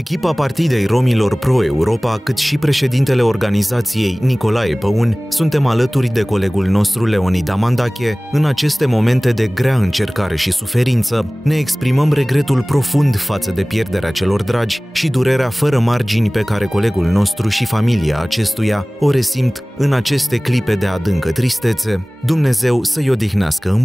Echipa Partidei Romilor Pro-Europa, cât și președintele organizației Nicolae Păun, suntem alături de colegul nostru Leonid Amandache în aceste momente de grea încercare și suferință. Ne exprimăm regretul profund față de pierderea celor dragi și durerea fără margini pe care colegul nostru și familia acestuia o resimt în aceste clipe de adâncă tristețe. Dumnezeu să-i odihnească în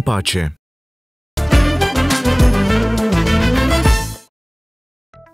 pace.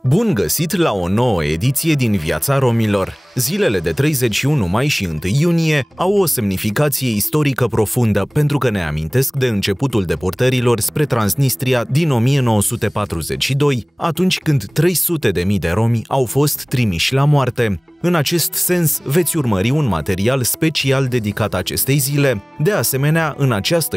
Bun găsit la o nouă ediție din Viața Romilor! Zilele de 31 mai și 1 iunie au o semnificație istorică profundă pentru că ne amintesc de începutul deportărilor spre Transnistria din 1942, atunci când 300 de mii de romi au fost trimiși la moarte. În acest sens, veți urmări un material special dedicat acestei zile. De asemenea, în această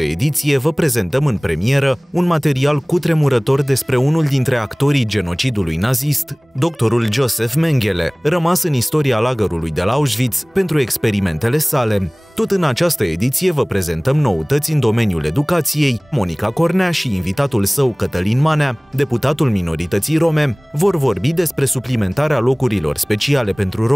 ediție vă prezentăm în premieră un material cutremurător despre unul dintre actorii genocidului nazist, doctorul Joseph Mengele, rămas în istoria lagărului de la Auschwitz pentru experimentele sale. Tot în această ediție vă prezentăm noutăți în domeniul educației. Monica Cornea și invitatul său Cătălin Manea, deputatul minorității rome, vor vorbi despre suplimentarea locurilor speciale pentru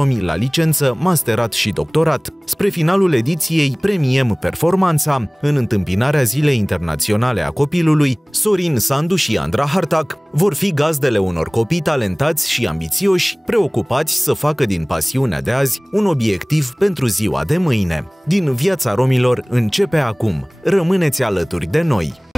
romi la licență, masterat și doctorat. Spre finalul ediției premiem performanța în întâmpinarea Zilei Internaționale a Copilului, Sorin Sandu și Andra Hartac vor fi gazdele unor copii talentați și ambițioși, preocupați să facă din pasiunea de azi un obiectiv pentru ziua de mâine din viața romilor începe acum. Rămâneți alături de noi!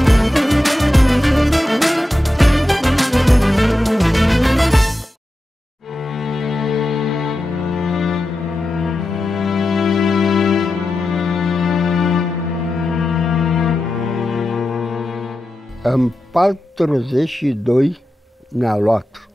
În 42 ne-a luat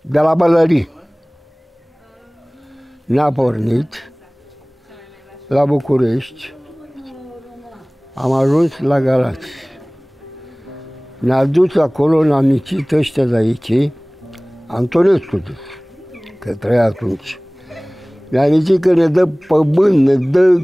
de la Bălării. Ne-a pornit la București, am ajuns la Galați. Ne-a dus acolo, ne-a nicit ăștia de aici, Antonescu, că trăia atunci. Ne-a zis că ne dă pământ, ne dă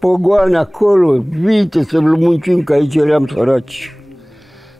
pogoane acolo, vite să muncim, că aici eram săraci.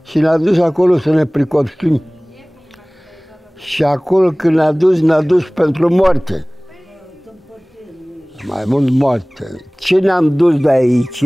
Și ne-a dus acolo să ne pricopsim. Și acolo când ne-a dus, ne-a dus pentru moarte mai mult moarte. Ce ne-am dus de aici,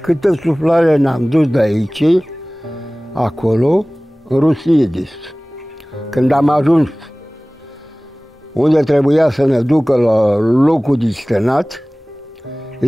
câtă suflare ne-am dus de aici, acolo, în Rusiedis. Când am ajuns unde trebuia să ne ducă la locul destinat, ei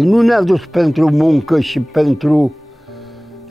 nu ne-a dus pentru muncă și pentru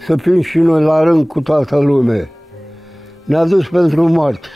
să fim și noi la rând cu toată lumea. Ne-a dus pentru moarte.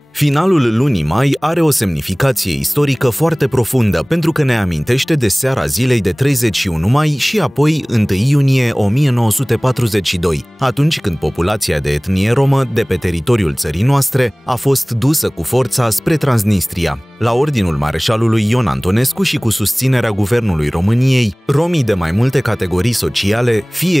Finalul lunii mai are o semnificație istorică foarte profundă pentru că ne amintește de seara zilei de 31 mai și apoi 1 iunie 1942, atunci când populația de etnie romă de pe teritoriul țării noastre a fost dusă cu forța spre Transnistria. La ordinul mareșalului Ion Antonescu și cu susținerea guvernului României, romii de mai multe categorii sociale, fie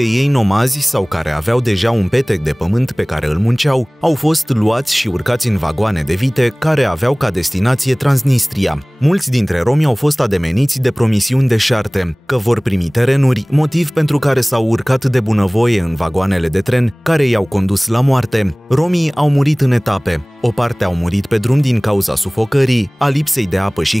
ei nomazi sau care aveau deja un petec de pământ pe care îl munceau, au fost luați și urcați în vagoane de vite care aveau ca destinație Transnistria. Mulți dintre romi au fost ademeniți de promisiuni de șarte, că vor primi terenuri, motiv pentru care s-au urcat de bunăvoie în vagoanele de tren care i-au condus la moarte. Romii au murit în etape. O parte au murit pe drum din cauza sufocării, a lipsei de apă și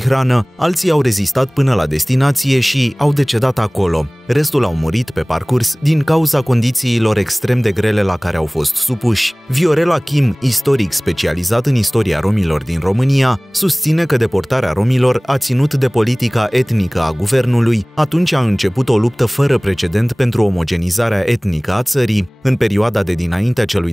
hrană, alții au rezistat până la destinație și au decedat acolo. Restul au murit pe parcurs din cauza condițiilor extrem de grele la care au fost supuși. Viorela Kim, istoric specializat în istoria romilor din România, susține că deportarea romilor a ținut de politica etnică a guvernului, atunci a început o luptă fără precedent pentru omogenizarea etnică a țării. În perioada de dinaintea celui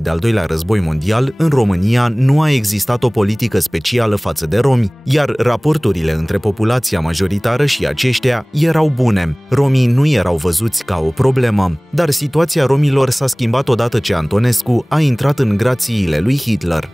de-al doilea război mondial, în România nu a existat o politică specială față de romi, iar raporturile între populația majoritară și aceștia erau bune. Romii nu erau erau văzuți ca o problemă, dar situația romilor s-a schimbat odată ce Antonescu a intrat în grațiile lui Hitler.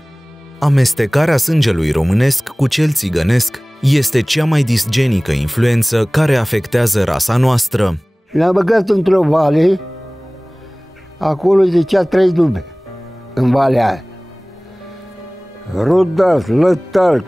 Amestecarea sângelui românesc cu cel țigănesc este cea mai disgenică influență care afectează rasa noastră. Ne-a băgat într-o vale, acolo zicea trei dube, în valea aia. Rodați, lătar,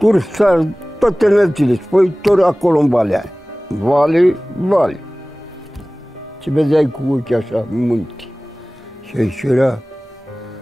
cursar, toate nățile, spăitori acolo în valea aia. Vale, vale și vedeai cu ochii așa, munti. Și aici era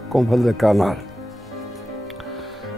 cum fel de canal.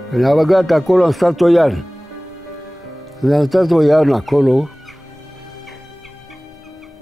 Ne-a băgat acolo, am stat o iarnă. Când am stat o iarnă acolo,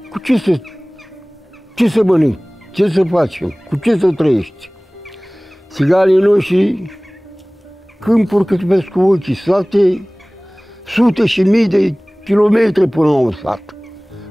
cu ce să, ce să mănânc? Ce să facem? Cu ce să trăiești? Țiganii noștri, câmpuri cât vezi cu ochii, sate, sute și mii de kilometri până la un sat.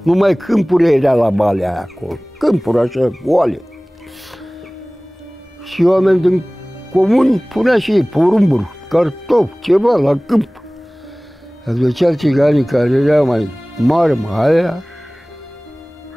Numai câmpuri era la balea aia acolo. Câmpuri așa, goale. Și oameni din comun punea și ei porumburi, cartofi, ceva la câmp. Aducea țiganii care era mai mare, mai aia,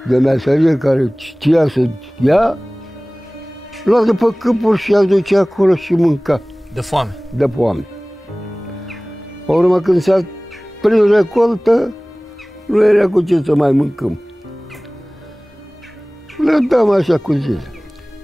de meserie care știa să ia, lua de pe câmpuri și aducea acolo și mânca. De foame. De foame. Pe urmă, când s-a prins recoltă, nu era cu ce să mai mâncăm. Le dăm așa cu zile.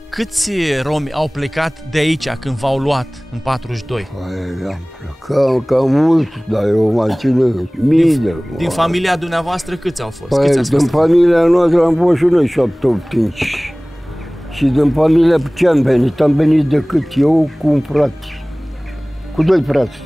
Câți romi au plecat de aici când v-au luat în 42? Păi, am plecat cam mult, dar eu mai țin mii de... Din familia dumneavoastră câți au fost? Păi, câți ați din fost? familia noastră am fost și noi șapte, opt, cinci. Și din familia ce am venit? Am venit decât eu cu un frate. Cu doi frați.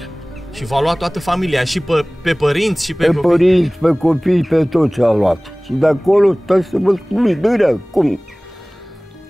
Și v-a luat toată familia, și pe, pe părinți, și pe, Pe copii? părinți, pe copii, pe toți a luat. Și de acolo, stai să vă spun, dârea, cum?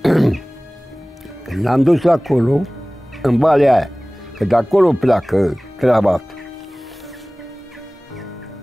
Când am dus acolo, în Valea aia, că de acolo pleacă treaba asta.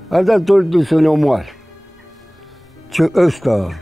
A dat ordine să ne omoare. Ce ăsta,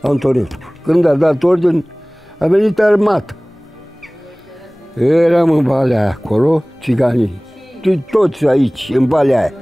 Antonescu, când a dat ordine, a venit armata. Eram în Valea aia acolo, țiganii, Tu- toți aici, în Valea aia.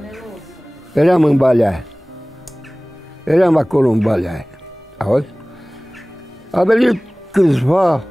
Eram în Valea aia. Eram acolo în Valea aia. Auzi? A venit câțiva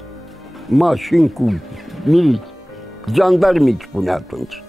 mașini cu mili, jandarmici, spune atunci.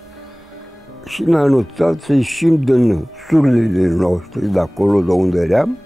Și ne-a notat să ieșim din surlele noastre, de acolo de unde eram,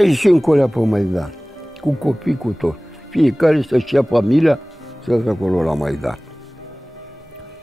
ieșim cu alea pe Maidan, cu copii, cu tot. Fiecare să-și ia familia să se acolo la Maidan.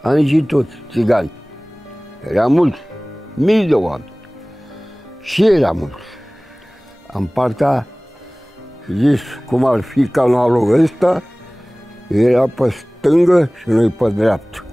Am ieșit toți, țigani. Era mulți, mii de oameni. Și era mulți. În partea zis cum ar fi canalul ăsta, era pe stângă și noi pe dreapta,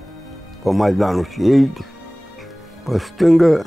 pe Maidanul. Și ei, pe stângă,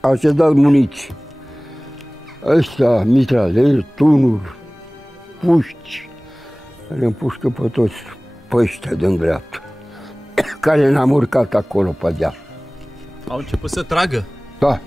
au cedat muniții. Ăsta, mitraleri, tunuri, puști, le împușcă pe toți pe ăștia din dreapta, care ne-am urcat acolo pe deal. Au început să tragă. Da,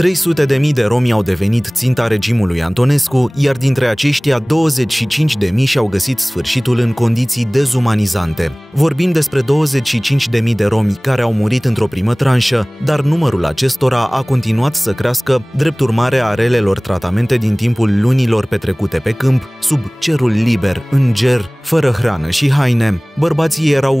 300 de mii de romi au devenit ținta regimului Antonescu, iar dintre aceștia 25 de mii și-au găsit sfârșitul în condiții dezumanizante. Vorbim despre 25 de mii de romi care au murit într-o primă tranșă, dar numărul acestora a continuat să crească drept urmare a relelor tratamente din timpul lunilor petrecute pe câmp, sub cerul liber, în ger, fără hrană și haine. Bărbații erau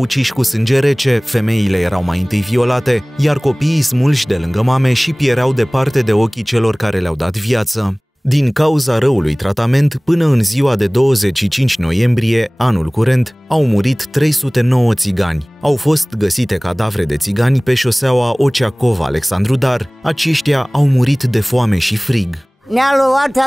uciși cu sânge rece, femeile erau mai întâi violate, iar copiii smulși de lângă mame și piereau departe de ochii celor care le-au dat viață. Din cauza răului tratament, până în ziua de 25 noiembrie, anul curent, au murit 309 țigani. Au fost găsite cadavre de țigani pe șoseaua Oceacova Alexandru Dar. Aceștia au murit de foame și frig. Ne-a luat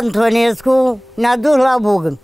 Antonescu, ne-a dus la Bug.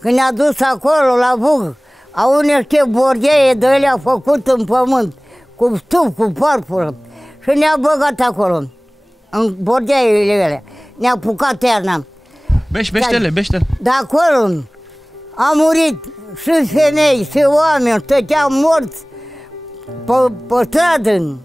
Când ne-a dus acolo, la Bug, au niște bordeie de ele făcut în pământ, cu stup, cu parfură. Și ne-a băgat acolo, în bordeiile ele. Ne-a apucat iarna. Bești, bește-le, bește De acolo a murit și femei, și oameni, stăteau morți pe, pe stradă.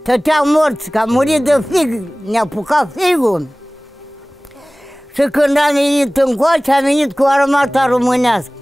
Stăteau morți, că a murit de frig, ne-a apucat frigul. Și când am venit încoace, am venit cu armata românească.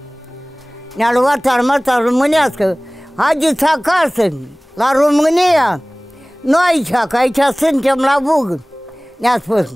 Ne-a luat armata românească. Haideți acasă, la România. Nu aici, că aici suntem la Bug. Ne-a spus.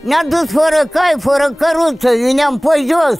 Ne-a dus fără cai, fără căruță, veneam pe jos.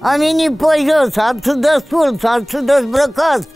Am venit pe jos, alții destul, alții dezbrăcați.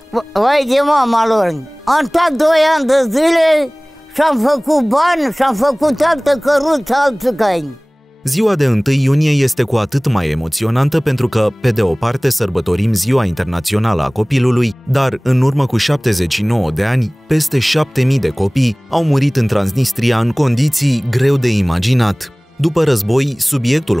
Vai de mama lor. Am stat doi ani de zile și am făcut bani și am făcut altă căruță, altă cai. Ziua de 1 iunie este cu atât mai emoționantă pentru că, pe de o parte, sărbătorim Ziua Internațională a Copilului, dar, în urmă cu 79 de ani, peste 7000 de copii au murit în Transnistria în condiții greu de imaginat. După război, subiectul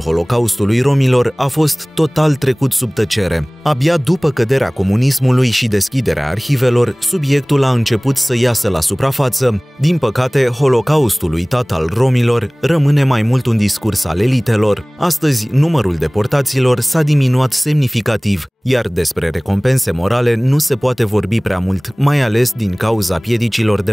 Holocaustului romilor a fost total trecut sub tăcere. Abia după căderea comunismului și deschiderea arhivelor, subiectul a început să iasă la suprafață. Din păcate, Holocaustul uitat al romilor rămâne mai mult un discurs al elitelor. Astăzi, numărul deportaților s-a diminuat semnificativ, iar despre recompense morale nu se poate vorbi prea mult, mai ales din cauza piedicilor de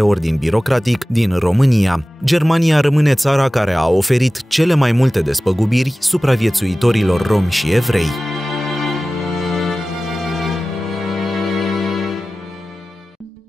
ordin birocratic din România. Germania rămâne țara care a oferit cele mai multe despăgubiri supraviețuitorilor romi și evrei.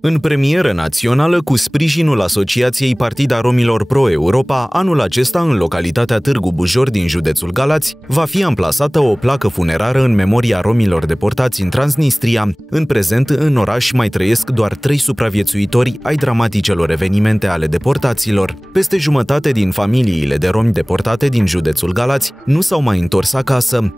În premieră națională, cu sprijinul Asociației Partida Romilor Pro-Europa, anul acesta, în localitatea Târgu Bujor din județul Galați, va fi amplasată o placă funerară în memoria romilor deportați în Transnistria. În prezent, în oraș mai trăiesc doar trei supraviețuitori ai dramaticelor evenimente ale deportaților. Peste jumătate din familiile de romi deportate din județul Galați nu s-au mai întors acasă,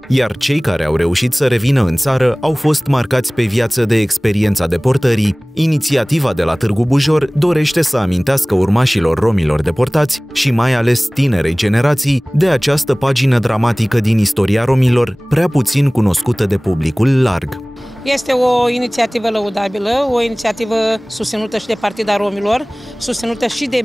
iar cei care au reușit să revină în țară au fost marcați pe viață de experiența deportării. Inițial Inițiativa de la Târgu Bujor dorește să amintească urmașilor romilor deportați și mai ales tinerei generații de această pagină dramatică din istoria romilor, prea puțin cunoscută de publicul larg. Este o inițiativă lăudabilă, o inițiativă susținută și de Partida Romilor, susținută și de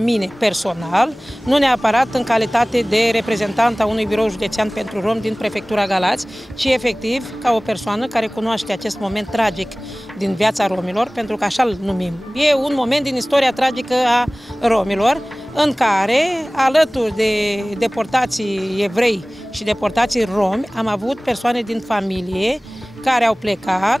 mine personal, nu neapărat în calitate de reprezentant a unui birou județean pentru rom din Prefectura Galați, ci efectiv ca o persoană care cunoaște acest moment tragic din viața romilor, pentru că așa îl numim. E un moment din istoria tragică a romilor, în care, alături de deportații evrei și deportații romi, am avut persoane din familie care au plecat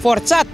forțat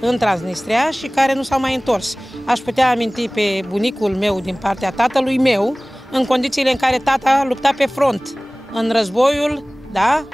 în Transnistria și care nu s-au mai întors. Aș putea aminti pe bunicul meu din partea tatălui meu, în condițiile în care tata lupta pe front în războiul, da,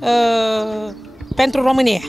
uh, pentru România.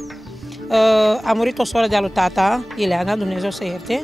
Uh, a murit o soră de-a lui tata, Ileana, Dumnezeu să ierte,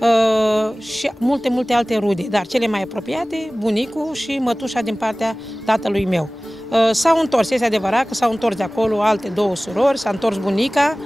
uh, și multe, multe alte rude, dar cele mai apropiate, bunicul și mătușa din partea tatălui meu. Uh, s-au întors, este adevărat că s-au întors de acolo alte două surori, s-a întors bunica,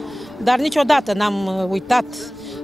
dar niciodată n-am uh, uitat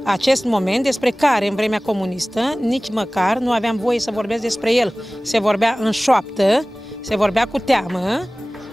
acest moment despre care în vremea comunistă nici măcar nu aveam voie să vorbesc despre el. Se vorbea în șoaptă, se vorbea cu teamă,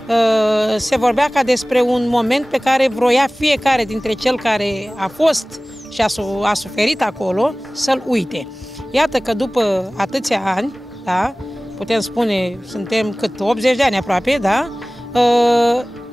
uh, se vorbea ca despre un moment pe care vroia fiecare dintre cel care a fost și a suferit acolo să-l uite. Iată că după atâția ani, da, putem spune, suntem cât 80 de ani aproape, da? Ă,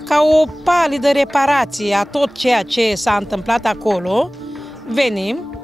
ca o palidă reparație a tot ceea ce s-a întâmplat acolo, venim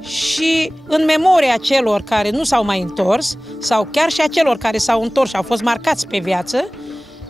și în memoria celor care nu s-au mai întors, sau chiar și a celor care s-au întors și au fost marcați pe viață,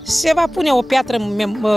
se va pune o piatră, ă,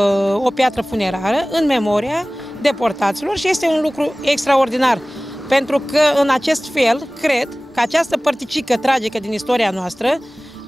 o piatră funerară în memoria deportaților și este un lucru extraordinar, pentru că în acest fel, cred, că această părticică tragică din istoria noastră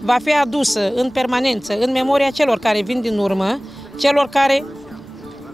va fi adusă în permanență în memoria celor care vin din urmă, celor care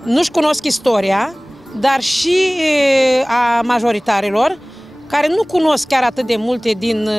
nu-și cunosc istoria, dar și a majoritarilor, care nu cunosc chiar atât de multe din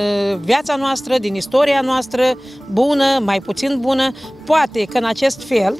viața noastră, din istoria noastră, bună, mai puțin bună, poate că în acest fel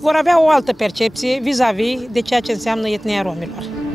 vor avea o altă percepție vis-a-vis -vis de ceea ce înseamnă etnia romilor.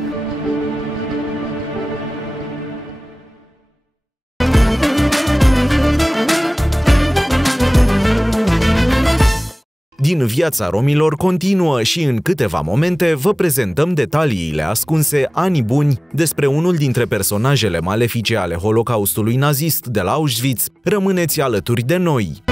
Din viața romilor continuă și în câteva momente vă prezentăm detaliile ascunse ani buni despre unul dintre personajele malefice ale Holocaustului nazist de la Auschwitz. Rămâneți alături de noi!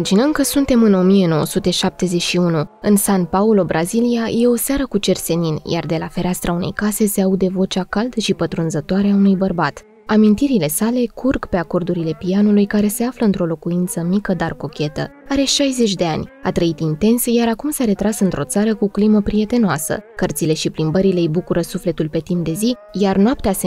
Imaginăm că suntem în 1971. În San Paulo, Brazilia, e o seară cu cersenin, iar de la fereastra unei case se aude vocea caldă și pătrunzătoare a unui bărbat. Amintirile sale curg pe acordurile pianului care se află într-o locuință mică, dar cochetă. Are 60 de ani, a trăit intens, iar acum s-a retras într-o țară cu climă prietenoasă. Cărțile și plimbările îi bucură sufletul pe timp de zi, iar noaptea se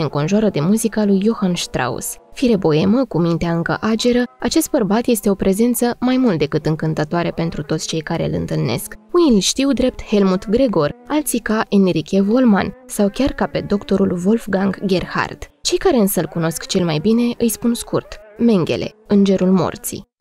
înconjoară de muzica lui Johann Strauss. Fire boemă, cu mintea încă ageră, acest bărbat este o prezență mai mult decât încântătoare pentru toți cei care îl întâlnesc. Unii îl știu drept Helmut Gregor, alții ca Enrique Volman sau chiar ca pe doctorul Wolfgang Gerhard. Cei care însă îl cunosc cel mai bine îi spun scurt, Mengele, îngerul morții.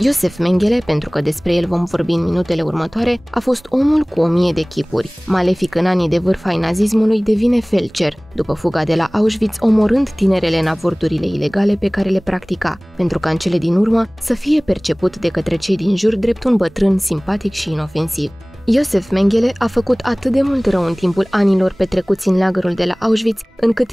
Iosef Mengele, pentru că despre el vom vorbi în minutele următoare, a fost omul cu o mie de chipuri. Malefic în anii de vârf ai nazismului devine felcer, după fuga de la Auschwitz, omorând tinerele în avorturile ilegale pe care le practica, pentru ca în cele din urmă să fie perceput de către cei din jur drept un bătrân simpatic și inofensiv. Iosef Mengele a făcut atât de mult rău în timpul anilor petrecuți în lagărul de la Auschwitz, încât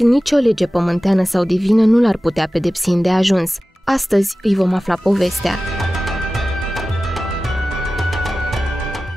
nicio lege pământeană sau divină nu l-ar putea pedepsi de ajuns. Astăzi îi vom afla povestea.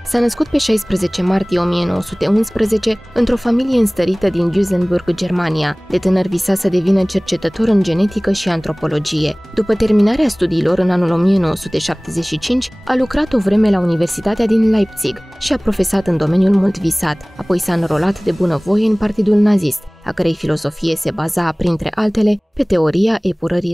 S-a născut pe 16 martie 1911 într-o familie înstărită din Duisburg, Germania. De tânăr visa să devină cercetător în genetică și antropologie. După terminarea studiilor în anul 1975, a lucrat o vreme la Universitatea din Leipzig și a profesat în domeniul mult visat. Apoi s-a înrolat de bunăvoie în Partidul Nazist, a cărei filosofie se baza, printre altele, pe teoria epurării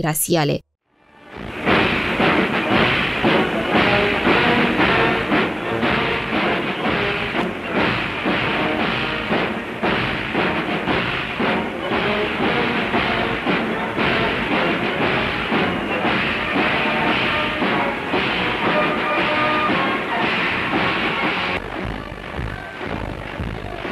rasiale.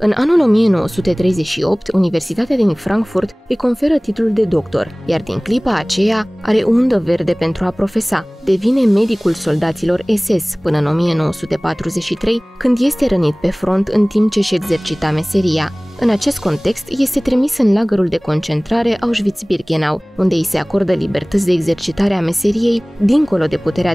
În anul 1938, Universitatea din Frankfurt îi conferă titlul de doctor, iar din clipa aceea are undă verde pentru a profesa. Devine medicul soldaților SS până în 1943, când este rănit pe front în timp ce își exercita meseria. În acest context, este trimis în lagărul de concentrare Auschwitz-Birkenau, unde îi se acordă libertăți de exercitare a meseriei, dincolo de puterea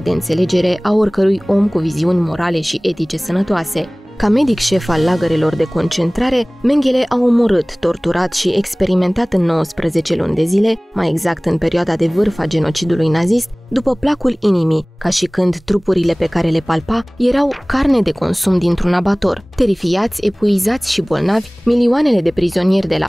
de înțelegere a oricărui om cu viziuni morale și etice sănătoase. Ca medic șef al lagărelor de concentrare, Mengele a omorât, torturat și experimentat în 19 luni de zile, mai exact în perioada de vârf a genocidului nazist, după placul inimii, ca și când trupurile pe care le palpa erau carne de consum dintr-un abator. Terifiați, epuizați și bolnavi, milioanele de prizonieri de la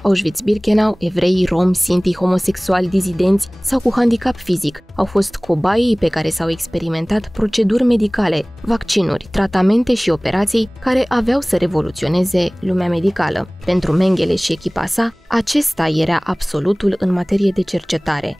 Auschwitz-Birkenau, evrei, romi, sinti, homosexuali, dizidenți sau cu handicap fizic, au fost cobaii pe care s-au experimentat proceduri medicale, vaccinuri, tratamente și operații care aveau să revoluționeze lumea medicală. Pentru Mengele și echipa sa, acesta era absolutul în materie de cercetare.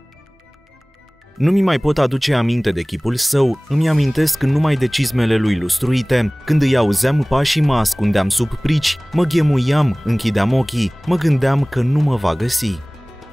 Nu mi mai pot aduce aminte de chipul său, îmi amintesc numai de cizmele lui lustruite. Când îi auzeam pașii, mă ascundeam sub prici, mă ghemuiam, închideam ochii, mă gândeam că nu mă va găsi.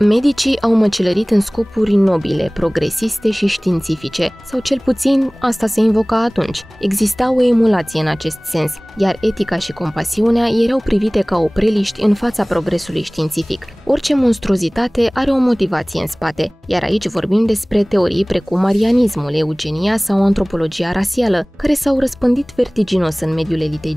Medicii au măcelărit în scopuri nobile, progresiste și științifice, sau cel puțin asta se invoca atunci. Exista o emulație în acest sens, iar etica și compasiunea erau privite ca opreliști în fața progresului științific. Orice monstruozitate are o motivație în spate, iar aici vorbim despre teorii precum marianismul, eugenia sau antropologia rasială, care s-au răspândit vertiginos în mediul elitei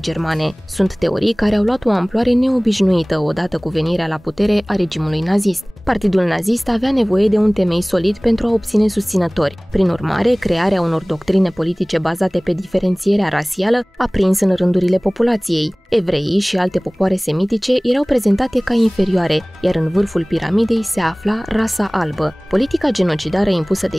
germane. Sunt teorii care au luat o amploare neobișnuită odată cu venirea la putere a regimului nazist. Partidul nazist avea nevoie de un temei solid pentru a obține susținători. Prin urmare, crearea unor doctrine politice bazate pe diferențierea rasială a prins în rândurile populației. Evreii și alte popoare semitice erau prezentate ca inferioare, iar în vârful piramidei se afla rasa albă. Politica genocidară impusă de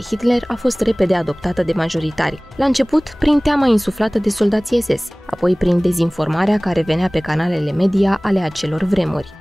Hitler a fost repede adoptată de majoritari. La început, prin teama insuflată de soldații SS, apoi prin dezinformarea care venea pe canalele media ale acelor vremuri.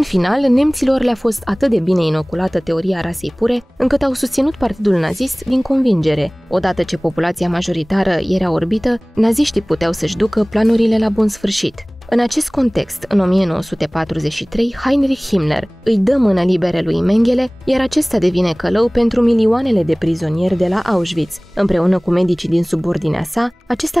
Final, nemților le-a fost atât de bine inoculată teoria rasei pure, încât au susținut partidul nazist din convingere. Odată ce populația majoritară era orbită, naziștii puteau să-și ducă planurile la bun sfârșit. În acest context, în 1943, Heinrich Himmler îi dă mână libere lui Mengele, iar acesta devine călău pentru milioanele de prizonieri de la Auschwitz. Împreună cu medicii din subordinea sa, acesta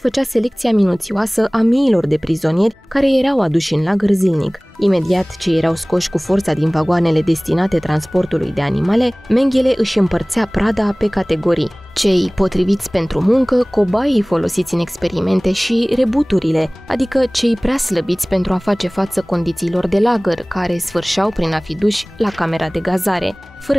făcea selecția minuțioasă a miilor de prizonieri care erau aduși în lagăr zilnic. Imediat ce erau scoși cu forța din vagoanele destinate transportului de animale, Mengele își împărțea prada pe categorii. Cei potriviți pentru muncă, cobaii folosiți în experimente și rebuturile, adică cei prea slăbiți pentru a face față condițiilor de lagăr, care sfârșeau prin a fi duși la camera de gazare. Fără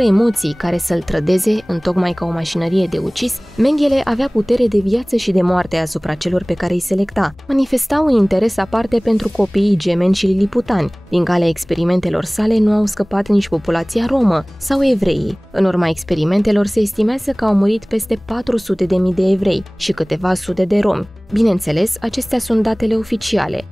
emoții care să-l trădeze, în tocmai ca o mașinărie de ucis, Mengele avea putere de viață și de moarte asupra celor pe care îi selecta. Manifesta un interes aparte pentru copiii gemeni și liliputani. Din calea experimentelor sale nu au scăpat nici populația romă sau evreii. În urma experimentelor se estimează că au murit peste 400.000 de evrei și câteva sute de romi. Bineînțeles, acestea sunt datele oficiale.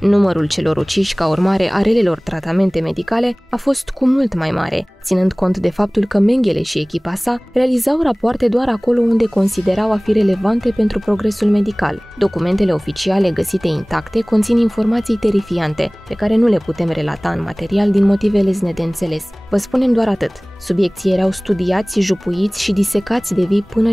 Numărul celor uciși ca urmare a relelor tratamente medicale a fost cu mult mai mare, ținând cont de faptul că Mengele și echipa sa realizau rapoarte doar acolo unde considerau a fi relevante pentru progresul medical. Documentele oficiale găsite intacte conțin informații terifiante, pe care nu le putem relata în material din motive lezne de înțeles. Vă spunem doar atât. Subiecții erau studiați, jupuiți și disecați de vii până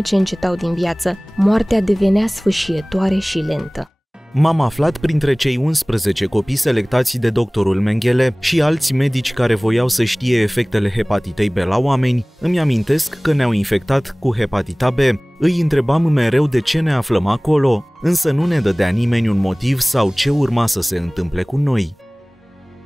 ce încetau din viață. Moartea devenea sfâșietoare și lentă. M-am aflat printre cei 11 copii selectați de doctorul Mengele și alți medici care voiau să știe efectele hepatitei B la oameni. Îmi amintesc că ne-au infectat cu hepatita B. Îi întrebam mereu de ce ne aflăm acolo, însă nu ne dădea nimeni un motiv sau ce urma să se întâmple cu noi.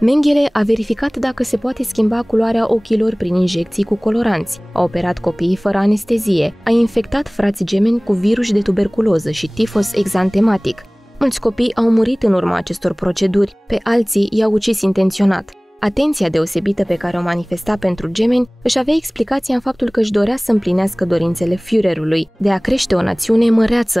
Mengele a verificat dacă se poate schimba culoarea ochilor prin injecții cu coloranți, a operat copiii fără anestezie, a infectat frați gemeni cu virus de tuberculoză și tifos exantematic, Mulți copii au murit în urma acestor proceduri, pe alții i-au ucis intenționat. Atenția deosebită pe care o manifesta pentru gemeni își avea explicația în faptul că își dorea să împlinească dorințele Führerului de a crește o națiune măreață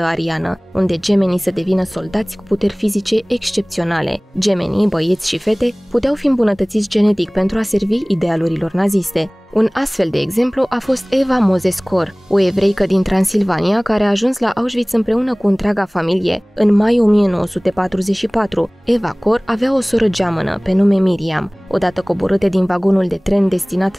ariană, unde gemenii să devină soldați cu puteri fizice excepționale. Gemenii, băieți și fete, puteau fi îmbunătățiți genetic pentru a servi idealurilor naziste. Un astfel de exemplu a fost Eva Mozescor, o evreică din Transilvania care a ajuns la Auschwitz împreună cu întreaga familie. În mai 1944, Eva Cor avea o soră geamănă pe nume Miriam. Odată coborâte din vagonul de tren destinat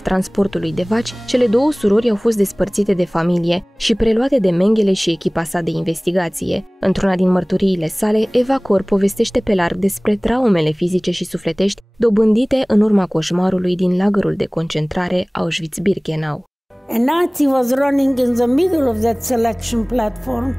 transportului de vaci, cele două surori au fost despărțite de familie și preluate de Mengele și echipa sa de investigație. Într-una din mărturiile sale, Eva Cor povestește pe larg despre traumele fizice și sufletești dobândite în urma coșmarului din lagărul de concentrare Auschwitz-Birkenau. A Nazi was running in the middle of that selection platform,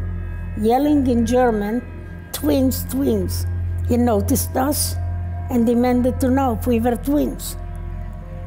yelling in German, twins, twins. He noticed us and demanded to know if we were twins.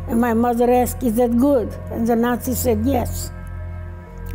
And my mother asked, Is that good? And the Nazi said, Yes.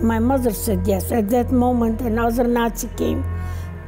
My mother said yes. At that moment, another Nazi came,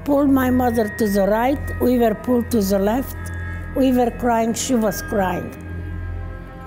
pulled my mother to the right, we were pulled to the left. We were crying, she was crying.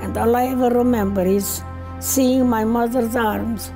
And all I ever remember is seeing my mother's arms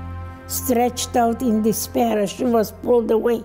stretched out in despair as she was pulled away.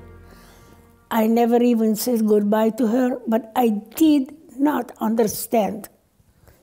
I never even said goodbye to her, but I did not understand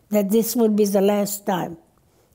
that this would be the last time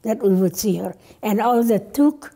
that we would see her. And all that took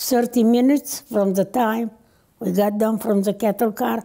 30 minutes from the time we got down from the cattle car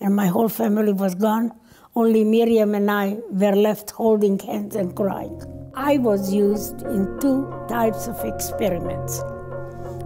and my whole family was gone. Only Miriam and I were left holding hands and crying. I was used in two types of experiments.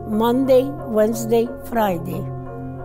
Monday, Wednesday, Friday,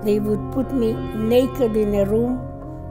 they would put me naked in a room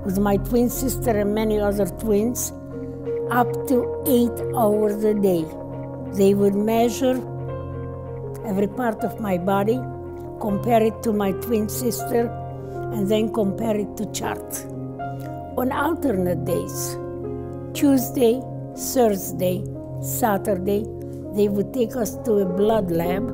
with my twin sister and many other twins up to eight hours a day. They would measure every part of my body, compare it to my twin sister, and then compare it to chart. On alternate days, Tuesday, Thursday, Saturday, they would take us to a blood lab.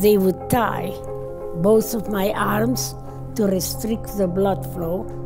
They would tie both of my arms to restrict the blood flow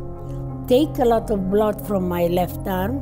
take a lot of blood from my left arm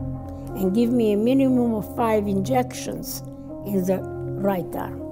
and give me a minimum of five injections in the right arm.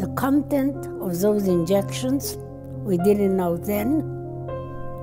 The content of those injections we didn't know then,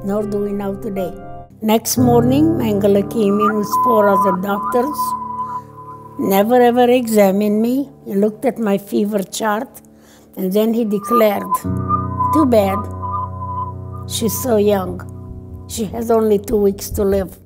nor do we know today. Next morning, Mengele came in with four other doctors. never ever examined me. He looked at my fever chart and then he declared, Too bad. She's so young. She has only two weeks to live.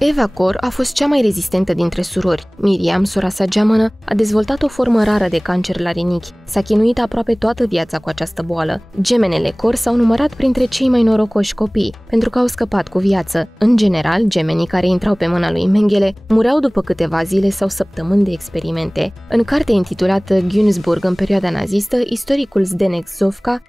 Eva Cor a fost cea mai rezistentă dintre surori. Miriam, sora sa geamănă, a dezvoltat o formă rară de cancer la rinichi. S-a chinuit aproape toată viața cu această boală. Gemenele Cor s-au numărat printre cei mai norocoși copii, pentru că au scăpat cu viață. În general, gemenii care intrau pe mâna lui Mengele mureau după câteva zile sau săptămâni de experimente. În cartea intitulată Günzburg în perioada nazistă, istoricul Zdenek Zovka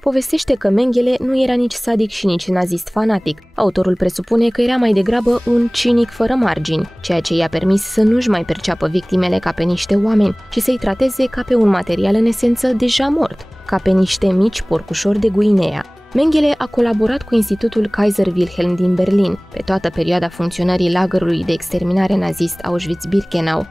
povestește că Mengele nu era nici sadic și nici nazist fanatic. Autorul presupune că era mai degrabă un cinic fără margini, ceea ce i-a permis să nu-și mai perceapă victimele ca pe niște oameni și să-i trateze ca pe un material în esență deja mort, ca pe niște mici porcușori de Guinea. Mengele a colaborat cu Institutul Kaiser Wilhelm din Berlin pe toată perioada funcționării lagărului de exterminare nazist Auschwitz-Birkenau.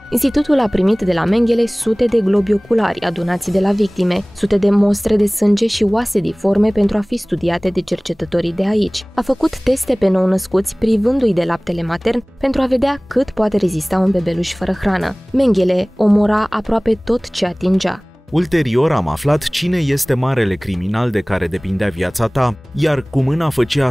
Institutul a primit de la Mengele sute de globi oculari adunați de la victime, sute de mostre de sânge și oase diforme pentru a fi studiate de cercetătorii de aici. A făcut teste pe nou-născuți privându-i de laptele matern pentru a vedea cât poate rezista un bebeluș fără hrană. Mengele omora aproape tot ce atingea. Ulterior am aflat cine este marele criminal de care depindea viața ta, iar cu mâna făcea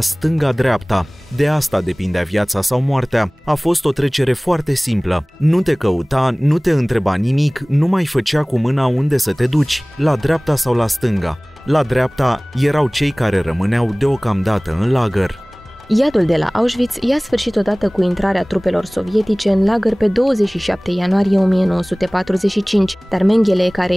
stânga-dreapta. De asta depindea viața sau moartea. A fost o trecere foarte simplă. Nu te căuta, nu te întreba nimic, nu mai făcea cu mâna unde să te duci, la dreapta sau la stânga. La dreapta erau cei care rămâneau deocamdată în lagăr. Iadul de la Auschwitz ia sfârșit odată cu intrarea trupelor sovietice în lagăr pe 27 ianuarie 1945, dar Mengele, care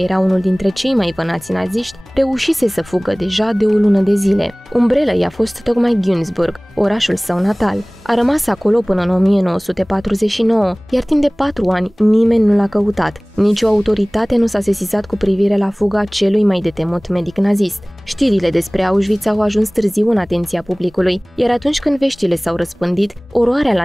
era unul dintre cei mai vănați naziști, reușise să fugă deja de o lună de zile. Umbrelă i-a fost tocmai Günzburg, orașul său natal. A rămas acolo până în 1949, iar timp de patru ani nimeni nu l-a căutat. Nici o autoritate nu s-a sesizat cu privire la fuga celui mai detemut medic nazist. Știrile despre Auschwitz au ajuns târziu în atenția publicului, iar atunci când veștile s-au răspândit, oroarea la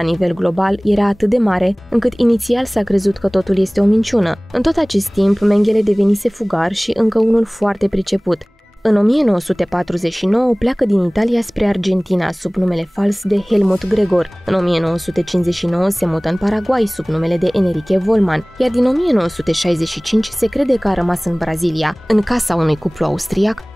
nivel global era atât de mare, încât inițial s-a crezut că totul este o minciună. În tot acest timp, Mengele devenise fugar și încă unul foarte priceput. În 1949 pleacă din Italia spre Argentina sub numele fals de Helmut Gregor. În 1959 se mută în Paraguay sub numele de Enrique Volman, iar din 1965 se crede că a rămas în Brazilia, în casa unui cuplu austriac,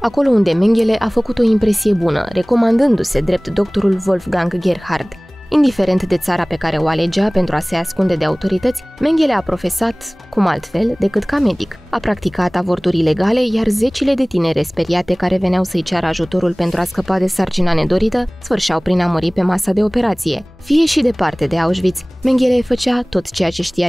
acolo unde Mengele a făcut o impresie bună, recomandându-se drept doctorul Wolfgang Gerhard. Indiferent de țara pe care o alegea pentru a se ascunde de autorități, Mengele a profesat, cum altfel, decât ca medic. A practicat avorturi ilegale, iar zecile de tinere speriate care veneau să-i ceară ajutorul pentru a scăpa de sarcina nedorită, sfârșeau prin a muri pe masa de operație. Fie și departe de Auschwitz, Mengele făcea tot ceea ce știa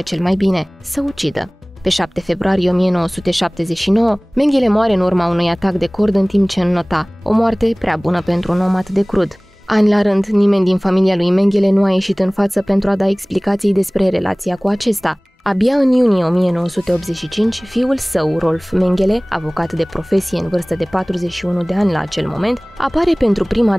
cel mai bine, să ucidă. Pe 7 februarie 1979, Mengele moare în urma unui atac de cord în timp ce înnota, o moarte prea bună pentru un om atât de crud. Ani la rând, nimeni din familia lui Mengele nu a ieșit în față pentru a da explicații despre relația cu acesta. Abia în iunie 1985, fiul său, Rolf Mengele, avocat de profesie în vârstă de 41 de ani la acel moment, apare pentru prima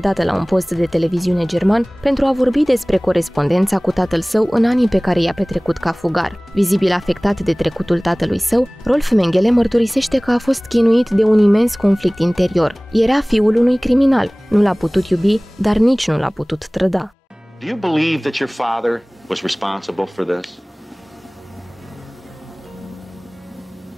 dată la un post de televiziune german pentru a vorbi despre corespondența cu tatăl său în anii pe care i-a petrecut ca fugar. Vizibil afectat de trecutul tatălui său, Rolf Mengele mărturisește că a fost chinuit de un imens conflict interior. Era fiul unui criminal, nu l-a putut iubi, dar nici nu l-a putut trăda. Do you believe that your father was responsible for this?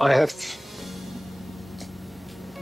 I have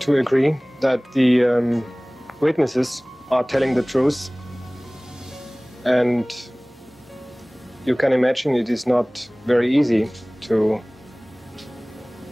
to agree that the um, witnesses are telling the truth, and you can imagine it is not very easy to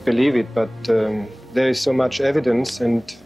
believe it, but um, there is so much evidence, and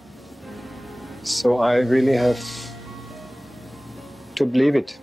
so I really have to believe it.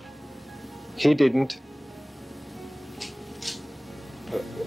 He didn't.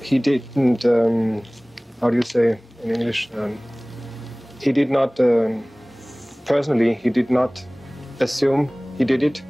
He didn't. Um, how do you say in English? Um, he did not, um, personally, he did not assume he did it.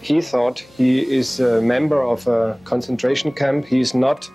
He thought he is a member of a concentration camp. He is not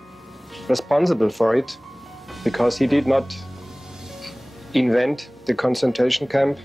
responsible for it because he did not invent the concentration camp.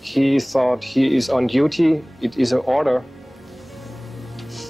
He thought he is on duty, it is an order.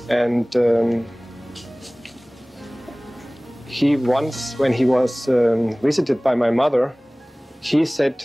And um, he once, when he was um, visited by my mother, he said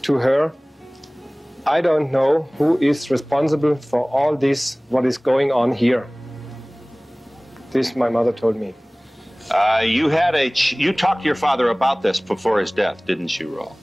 to her, I don't know who is responsible for all this, what is going on here. This my mother told me. Uh, you had a ch- you talked to your father about this before his death, didn't you, Roll?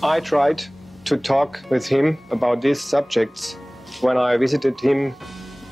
I tried to talk with him about these subjects when I visited him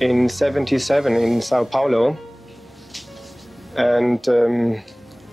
in 77 in Sao Paulo. And um,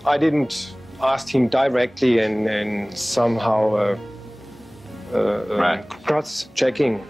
I didn't ask him directly and, and somehow uh, uh, Right. cross checking.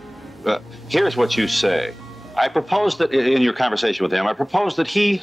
Uh, here's what you say. I propose that in your conversation with him, I propose that he,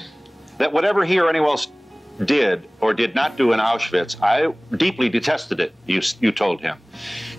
that whatever he or anyone else did or did not do in Auschwitz, I deeply detested it, you, you told him.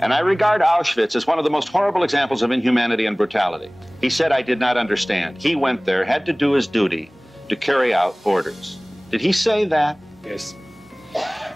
And I regard Auschwitz as one of the most horrible examples of inhumanity and brutality. He said, I did not understand. He went there, had to do his duty to carry out orders. Did he say that? Yes.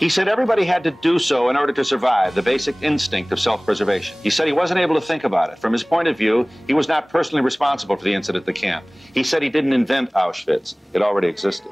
He said everybody had to do so in order to survive, the basic instinct of self preservation. He said he wasn't able to think about it. From his point of view, he was not personally responsible for the incident at the camp. He said he didn't invent Auschwitz, it already existed.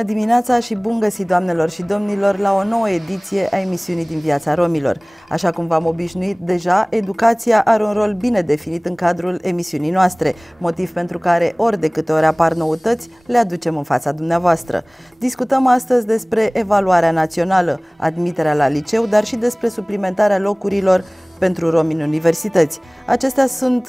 Bună dimineața și bun găsit, doamnelor și domnilor, la o nouă ediție a emisiunii din viața romilor. Așa cum v-am obișnuit deja, educația are un rol bine definit în cadrul emisiunii noastre, motiv pentru care ori de câte ori apar noutăți, le aducem în fața dumneavoastră. Discutăm astăzi despre evaluarea națională, admiterea la liceu, dar și despre suplimentarea locurilor pentru romi în universități. Acestea sunt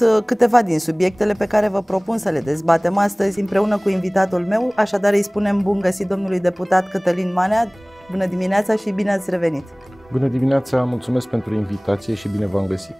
uh, câteva din subiectele pe care vă propun să le dezbatem astăzi împreună cu invitatul meu, așadar îi spunem bun găsit domnului deputat Cătălin Manea. Bună dimineața și bine ați revenit! Bună dimineața, mulțumesc pentru invitație și bine v-am găsit.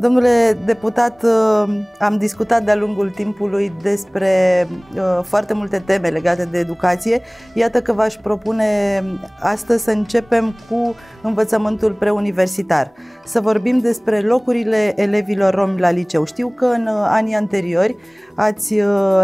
Domnule deputat, uh, am discutat de-a lungul timpului despre uh, foarte multe teme legate de educație. Iată că v-aș propune astăzi să începem cu învățământul preuniversitar. Să vorbim despre locurile elevilor romi la liceu. Știu că în uh, anii anteriori ați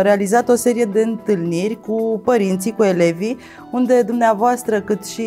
realizat o serie de întâlniri cu părinții, cu elevii, unde dumneavoastră, cât și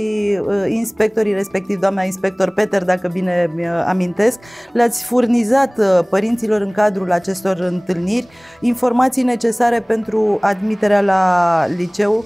inspectorii, respectiv doamna inspector Peter, dacă bine amintesc, le-ați furnizat părinților în cadrul acestor întâlniri informații necesare pentru admiterea la liceu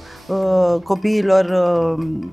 copiilor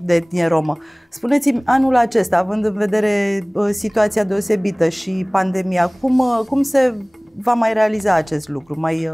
de etnie romă. Spuneți-mi, anul acesta, având în vedere situația deosebită și pandemia, cum, cum se va mai realiza acest lucru? Mai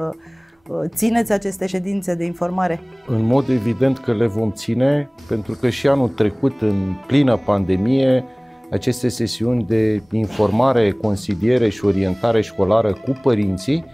țineți aceste ședințe de informare? În mod evident că le vom ține, pentru că și anul trecut, în plină pandemie, aceste sesiuni de informare, consiliere și orientare școlară cu părinții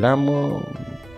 le-am,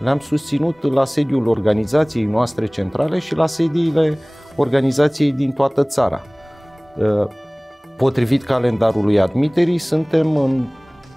le-am susținut la sediul organizației noastre centrale și la sediile organizației din toată țara. Potrivit calendarului admiterii, suntem în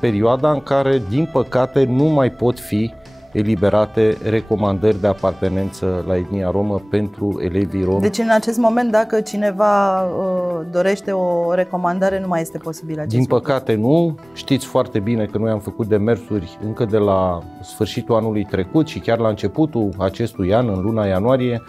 perioada în care, din păcate, nu mai pot fi eliberate recomandări de apartenență la etnia romă pentru elevii romi. Deci în acest moment, dacă cineva uh, dorește o recomandare, nu mai este posibil acest Din păcate nu. Știți foarte bine că noi am făcut demersuri încă de la sfârșitul anului trecut și chiar la începutul acestui an, în luna ianuarie,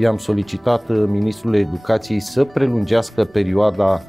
i-am solicitat Ministrului Educației să prelungească perioada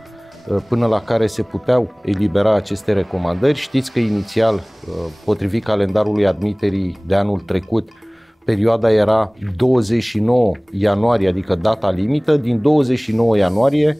până la care se puteau elibera aceste recomandări. Știți că inițial, potrivit calendarului admiterii de anul trecut, perioada era 29 ianuarie, adică data limită. Din 29 ianuarie,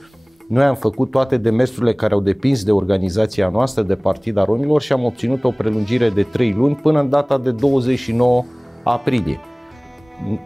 noi am făcut toate demersurile care au depins de organizația noastră, de Partida Romilor și am obținut o prelungire de 3 luni până în data de 29 aprilie.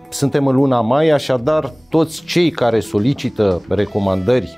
Suntem în luna mai, așadar toți cei care solicită recomandări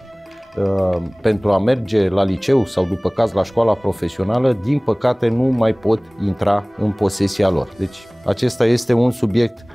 pentru a merge la liceu sau după caz la școala profesională, din păcate nu mai pot intra în posesia lor. Deci acesta este un subiect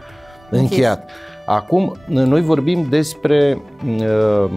încheiat. Acum, noi vorbim despre uh,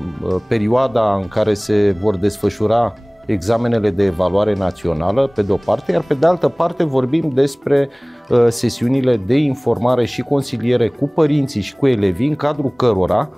perioada în care se vor desfășura examenele de evaluare națională, pe de o parte, iar pe de altă parte vorbim despre uh, sesiunile de informare și consiliere cu părinții și cu elevii, în cadrul cărora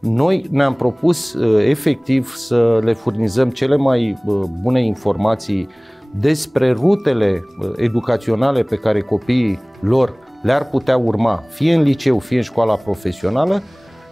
noi ne-am propus efectiv să le furnizăm cele mai bune informații despre rutele educaționale pe care copiii lor le-ar putea urma fie în liceu, fie în școala profesională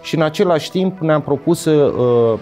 și în același timp ne-am propus să uh,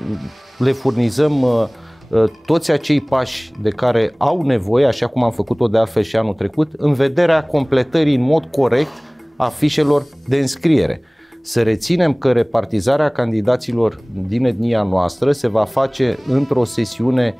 le furnizăm uh, uh, toți acei pași de care au nevoie, așa cum am făcut-o de altfel și anul trecut, în vederea completării în mod corect a fișelor de înscriere. Să reținem că repartizarea candidaților din etnia noastră se va face într-o sesiune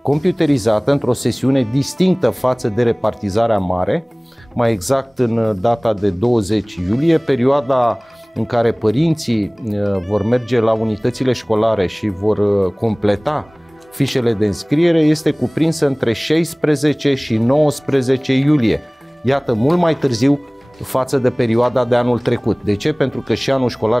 computerizată, într-o sesiune distinctă față de repartizarea mare, mai exact în data de 20 iulie, perioada în care părinții uh, vor merge la unitățile școlare și vor uh, completa fișele de înscriere este cuprinsă între 16 și 19 iulie. Iată, mult mai târziu față de perioada de anul trecut. De ce? Pentru că și anul școlar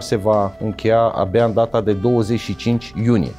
se va încheia abia în data de 25 iunie.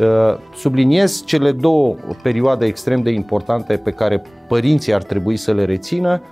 Uh, subliniez cele două perioade extrem de importante pe care părinții ar trebui să le rețină.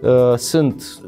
Uh, sunt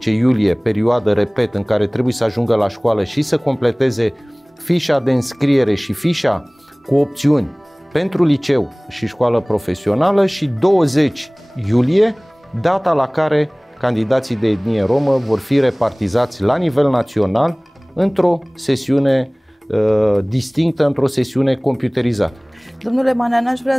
16-19 iulie, perioadă, repet, în care trebuie să ajungă la școală și să completeze fișa de înscriere și fișa cu opțiuni pentru liceu și școală profesională și 20 iulie, data la care candidații de etnie romă vor fi repartizați la nivel național într-o sesiune uh, distinctă, într-o sesiune computerizată. Domnule Manea, n-aș vrea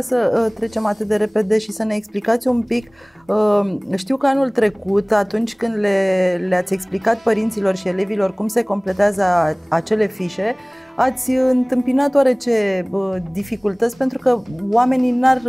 să uh, trecem atât de repede și să ne explicați un pic. Uh, știu că anul trecut, atunci când le, le-ați explicat părinților și elevilor cum se completează acele fișe, ați întâmpinat oarece uh, dificultăți pentru că oamenii n-ar,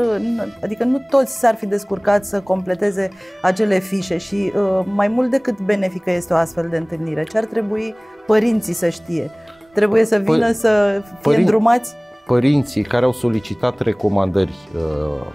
adică nu toți s-ar fi descurcat să completeze acele fișe și uh, mai mult decât benefică este o astfel de întâlnire. Ce ar trebui părinții să știe? Trebuie să vină Păi- să fie părin- îndrumați? Părinții care au solicitat recomandări uh,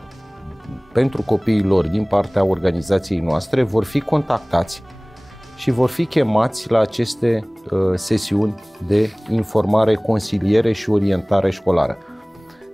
pentru copiii lor din partea organizației noastre vor fi contactați și vor fi chemați la aceste uh, sesiuni de informare, consiliere și orientare școlară.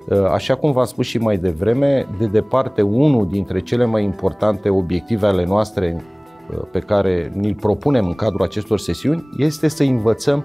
Uh, așa cum v-am spus și mai devreme, de departe unul dintre cele mai importante obiective ale noastre uh, pe care ni-l propunem în cadrul acestor sesiuni este să învățăm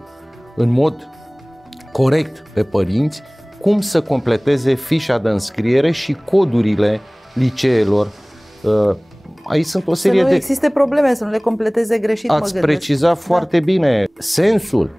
în mod corect pe părinți cum să completeze fișa de înscriere și codurile liceelor. Uh, Aici sunt o serie să nu de... existe probleme, să nu le completeze greșit, mă Ați gândesc. precizat foarte bine sensul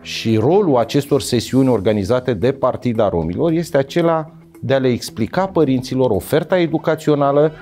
și rolul acestor sesiuni organizate de Partida Romilor este acela de a le explica părinților oferta educațională.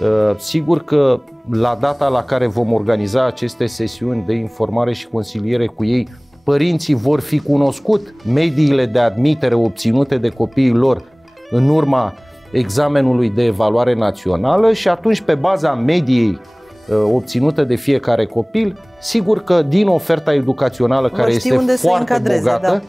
Uh, Sigur că la data la care vom organiza aceste sesiuni de informare și consiliere cu ei, părinții vor fi cunoscut mediile de admitere obținute de copiii lor în urma examenului de evaluare națională și atunci pe baza mediei uh, obținută de fiecare copil, sigur că din oferta educațională care știi este unde să foarte încadreze, bogată, da.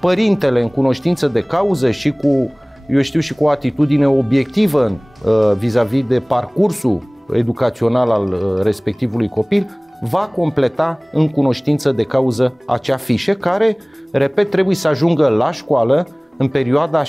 părintele în cunoștință de cauză și cu, eu știu, și cu o atitudine obiectivă uh, vis-a-vis de parcursul educațional al uh, respectivului copil, va completa în cunoștință de cauză acea fișă care, repet, trebuie să ajungă la școală în perioada 16-19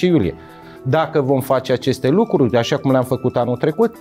iulie. Dacă vom face aceste lucruri, așa cum le-am făcut anul trecut,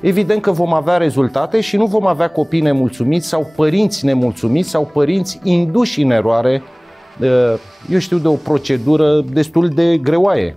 evident că vom avea rezultate și nu vom avea copii nemulțumiți sau părinți nemulțumiți sau părinți induși în eroare, uh, eu știu, de o procedură destul de greoaie,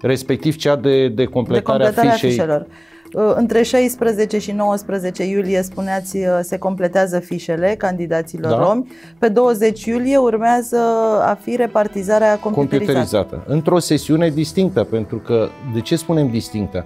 respectiv cea de, de de completarea completarea fișei. fișelor. Uh, Între 16 și 19 iulie, spuneați, uh, se completează fișele candidaților Da. romi. Pe 20 iulie urmează a fi repartizarea computerizată. computerizată. Într-o sesiune distinctă, pentru că, de ce spunem distinctă?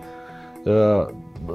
Uh,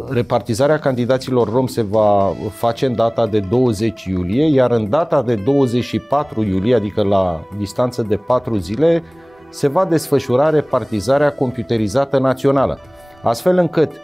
Repartizarea candidaților rom se va face în data de 20 iulie, iar în data de 24 iulie, adică la distanță de 4 zile, se va desfășura repartizarea computerizată națională. Astfel încât, uh,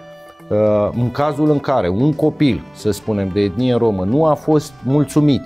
în cazul în care un copil, să spunem, de etnie romă, nu a fost mulțumit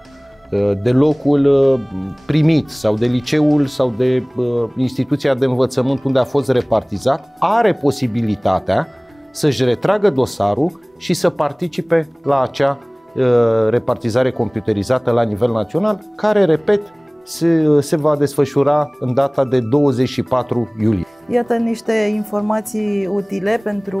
uh, de locul uh, primit sau de liceul sau de uh, instituția de învățământ unde a fost repartizat, are posibilitatea să-și retragă dosarul și să participe la acea uh, repartizare computerizată la nivel național, care, repet, se, se va desfășura în data de 24 iulie. Iată niște informații utile pentru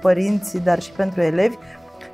părinți, dar și pentru elevi.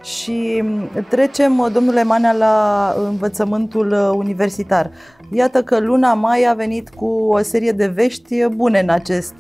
Și trecem, domnule Manea, la învățământul universitar. Iată că luna mai a venit cu o serie de vești bune în acest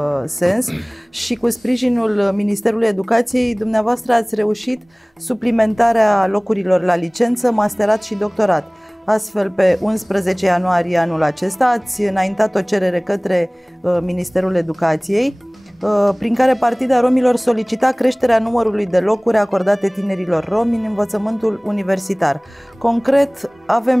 sens și cu sprijinul Ministerului Educației, dumneavoastră ați reușit suplimentarea locurilor la licență, masterat și doctorat. Astfel, pe 11 ianuarie anul acesta ați înaintat o cerere către uh, Ministerul Educației uh, prin care Partida Romilor solicita creșterea numărului de locuri acordate tinerilor romi în învățământul universitar. Concret, avem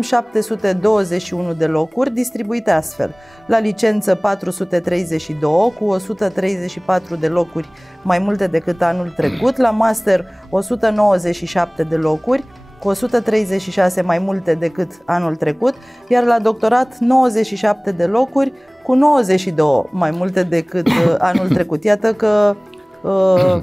721 de locuri distribuite astfel. La licență 432 cu 134 de locuri mai multe decât anul trecut, la master 197 de locuri, cu 136 mai multe decât anul trecut, iar la doctorat 97 de locuri cu 92 mai multe decât uh, anul trecut. Iată că uh,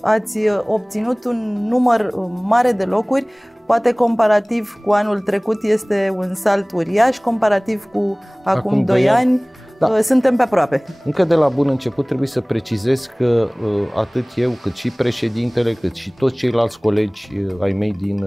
ați obținut un număr uh, mare de locuri, poate comparativ cu anul trecut este un salt uriaș, comparativ cu acum, acum 2 ani. Ani da. Uh, suntem pe aproape. Încă de la bun început trebuie să precizez că uh, atât eu, cât și președintele, cât și toți ceilalți colegi uh, ai mei din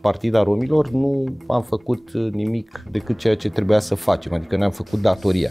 Partida Romilor nu am făcut nimic decât ceea ce trebuia să facem, adică ne-am făcut datoria.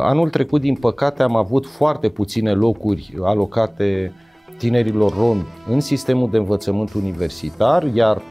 Anul trecut, din păcate, am avut foarte puține locuri alocate tinerilor romi în sistemul de învățământ universitar, iar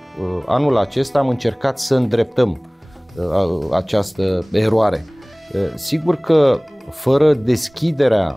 anul acesta am încercat să îndreptăm această eroare. Sigur că fără deschiderea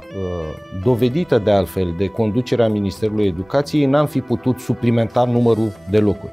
dovedită de altfel de conducerea Ministerului Educației n-am fi putut suplimenta numărul de locuri.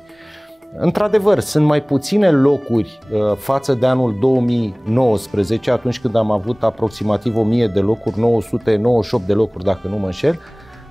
Într-adevăr, sunt mai puține locuri față de anul 2019, atunci când am avut aproximativ 1000 de locuri, 998 de locuri dacă nu mă înșel,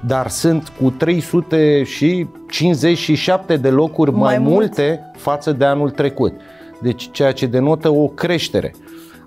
dar sunt cu 357 de locuri mai, mai multe mult. față de anul trecut. Deci ceea ce denotă o creștere.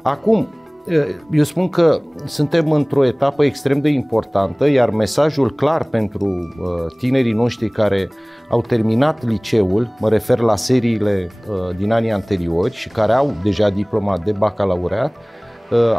Acum, eu spun că suntem într-o etapă extrem de importantă, iar mesajul clar pentru tinerii noștri care au terminat liceul, mă refer la seriile din anii anteriori și care au deja diploma de bacalaureat,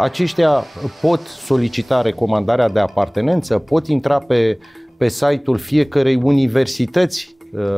aceștia pot solicita recomandarea de apartenență, pot intra pe, pe site-ul fiecărei universități Uh,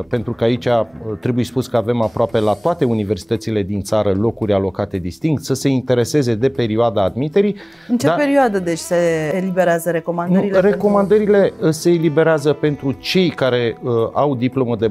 pentru că aici uh, trebuie spus că avem aproape la toate universitățile din țară locuri alocate distinct, să se intereseze de perioada admiterii. În ce dar... perioadă deci se eliberează recomandările? Nu, recomandările pentru... Uh, se eliberează pentru cei care uh, au diplomă de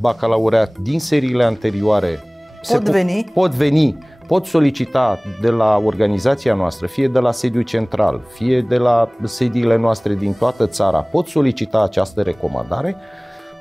bacalaureat din seriile anterioare. Pot se veni? Po- pot veni pot solicita de la organizația noastră, fie de la sediu central, fie de la sediile noastre din toată țara, pot solicita această recomandare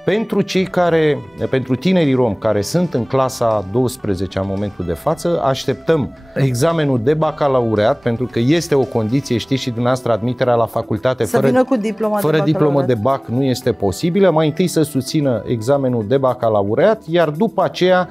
pentru cei care, pentru tinerii rom care sunt în clasa 12 în momentul de față, așteptăm examenul de bacalaureat, pentru că este o condiție, știți și dumneavoastră, admiterea la facultate să fără, cu diploma fără de diplomă de bac nu este posibilă. Mai întâi să susțină examenul de bacalaureat, iar după aceea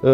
uh,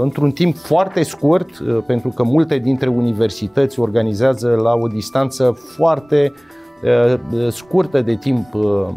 într-un timp foarte scurt, uh, pentru că multe dintre universități organizează la o distanță foarte Uh, scurtă de timp uh,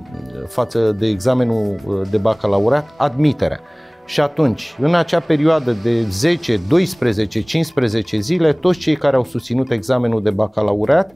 față de examenul uh, de bacalaureat, admiterea. Și atunci, în acea perioadă de 10, 12, 15 zile, toți cei care au susținut examenul de bacalaureat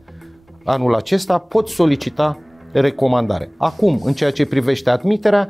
anul acesta pot solicita recomandare. Acum, în ceea ce privește admiterea,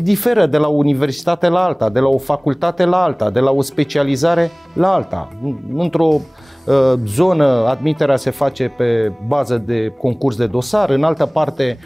diferă de la o universitate la alta, de la o facultate la alta, de la o specializare la alta. Într-o Uh, zonă admiterea se face pe bază de concurs de dosar, în altă parte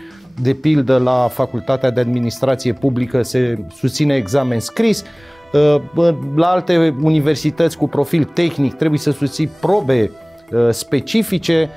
de pildă la Facultatea de Administrație Publică se susține examen scris, uh, la alte universități cu profil tehnic trebuie să susții probe uh, specifice.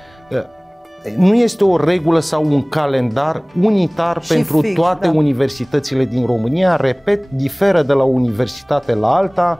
Nu este o regulă sau un calendar unitar și pentru fix, toate da. universitățile din România. Repet, diferă de la universitate la alta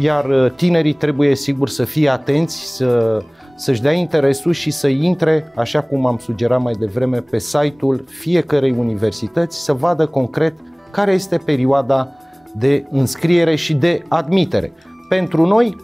iar uh, tinerii trebuie sigur să fie atenți, să, să-și dea interesul și să intre, așa cum am sugerat mai devreme, pe site-ul fiecărei universități să vadă concret care este perioada de înscriere și de admitere. Pentru noi,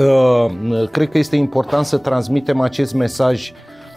uh, cred că este important să transmitem acest mesaj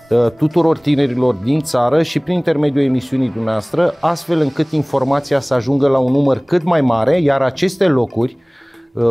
uh, tuturor tinerilor din țară și prin intermediul emisiunii dumneavoastră, astfel încât informația să ajungă la un număr cât mai mare, iar aceste locuri Uh,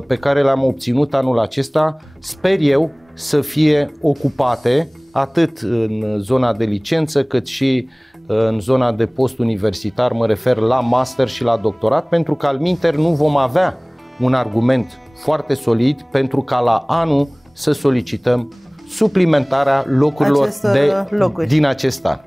pe care le-am obținut anul acesta, sper eu să fie ocupate atât în zona de licență cât și în zona de post universitar, mă refer la master și la doctorat, pentru că al minter nu vom avea un argument foarte solid pentru ca la anul să solicităm suplimentarea locurilor Acestor de, locuri. din acest an.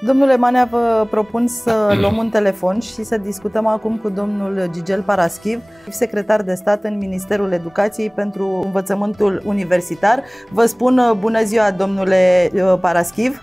Domnule Manea, vă propun să luăm un telefon și să discutăm acum cu domnul Gigel Paraschiv, secretar de stat în Ministerul Educației pentru învățământul universitar. Vă spun uh, bună ziua, domnule uh, Paraschiv.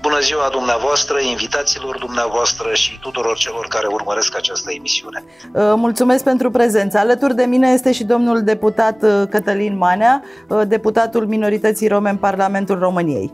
Bună ziua dumneavoastră, invitațiilor dumneavoastră și tuturor celor care urmăresc această emisiune. Uh, Mulțumesc pentru prezență. Alături de mine este și domnul deputat uh, Cătălin Manea, uh, deputatul minorității rome în Parlamentul României.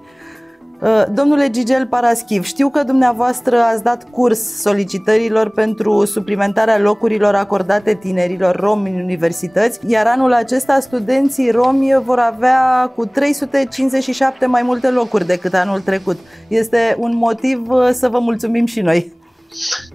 Uh, Domnule Gigel Paraschiv, știu că dumneavoastră ați dat curs solicitărilor pentru suplimentarea locurilor acordate tinerilor romi în universități, iar anul acesta studenții romi vor avea cu 357 mai multe locuri decât anul trecut. Este un motiv uh, să vă mulțumim și noi.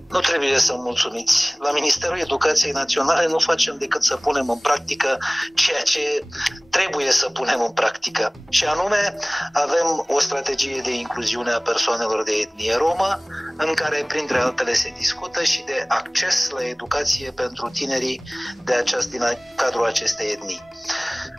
Nu trebuie să mulțumiți. La Ministerul Educației Naționale nu facem decât să punem în practică ceea ce trebuie să punem în practică. Și anume, avem o strategie de incluziune a persoanelor de etnie romă, în care, printre altele, se discută și de acces la educație pentru tinerii de aceast, din cadrul acestei etnii.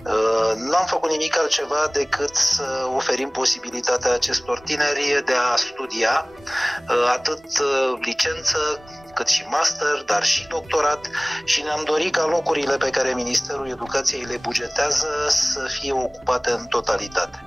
Uh, Nu am făcut nimic altceva decât să oferim posibilitatea acestor tineri de a studia uh, atât uh, licență cât și master, dar și doctorat și ne-am dorit ca locurile pe care Ministerul Educației le bugetează să fie ocupate în totalitate.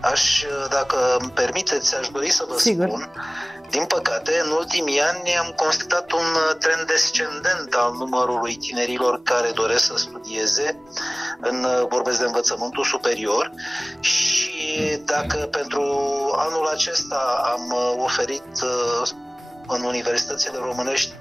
Aș, dacă îmi permiteți, aș dori să vă Sigur. spun din păcate, în ultimii ani am constatat un uh, trend descendent al numărului tinerilor care doresc să studieze, în, uh, vorbesc de învățământul superior și dacă pentru anul acesta am uh, oferit uh, în universitățile românești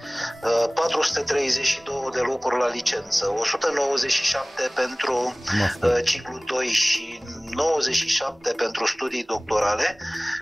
uh, 432 de locuri la licență, 197 pentru uh, ciclu 2 și 97 pentru studii doctorale,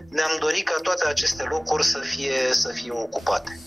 ne-am dorit ca toate aceste locuri să fie, să fie ocupate.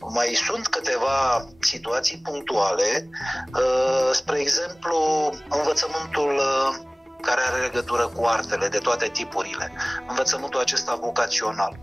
Mai sunt câteva situații punctuale, uh, spre exemplu, învățământul uh, care are legătură cu artele de toate tipurile, învățământul acesta vocațional.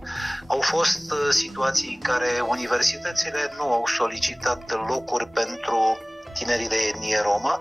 Au fost uh, situații în care universitățile nu au solicitat locuri pentru tinerii de etnie romă,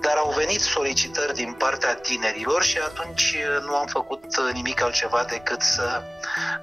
dar au venit solicitări din partea tinerilor și atunci uh, nu am făcut uh, nimic altceva decât să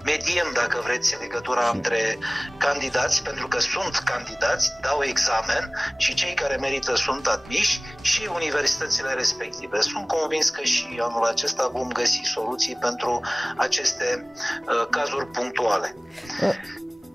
mediem, dacă vreți, legătura între candidați, pentru că sunt candidați, dau examen și cei care merită sunt admiși și universitățile respective. Sunt convins că și anul acesta vom găsi soluții pentru aceste uh, cazuri punctuale.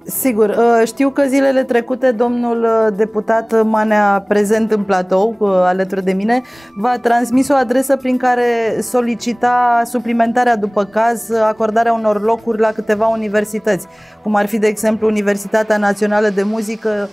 Sigur, uh, știu că zilele trecute domnul uh, deputat Manea, prezent în platou uh, alături de mine, v-a transmis o adresă prin care solicita suplimentarea după caz, acordarea unor locuri la câteva universități, cum ar fi, de exemplu, Universitatea Națională de Muzică,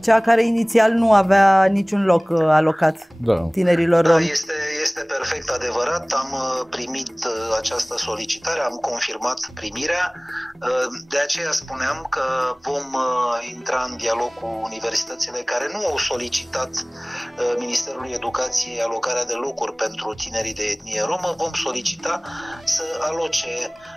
cea care inițial nu avea niciun loc alocat Da. tinerilor Da, romi. este, este perfect adevărat. Am uh, primit uh, această solicitare, am confirmat primirea. Uh, De aceea spuneam că vom uh, intra în dialog cu universitățile care nu au solicitat uh, Ministerului Educației alocarea de locuri pentru tinerii de etnie romă. Vom solicita să aloce uh,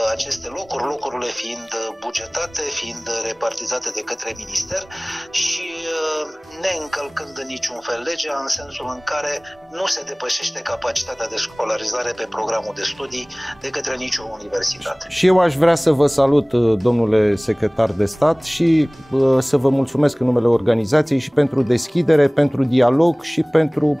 aceste locuri, locurile fiind uh, bugetate, fiind uh, repartizate de către minister și uh, neîncălcând în niciun fel legea, în sensul în care nu se depășește capacitatea de școlarizare pe programul de studii de către nicio universitate. Și eu aș vrea să vă salut, uh, domnule secretar de stat, și uh, să vă mulțumesc în numele organizației și pentru deschidere, pentru dialog și pentru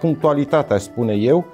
punctualitate, aș spune eu.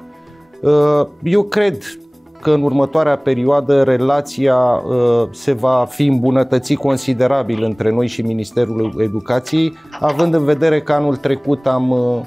Uh, Eu cred că în următoarea perioadă relația uh, se va fi îmbunătățit considerabil între noi și Ministerul Educației, având în vedere că anul trecut am, uh,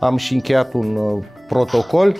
am și încheiat un uh, protocol.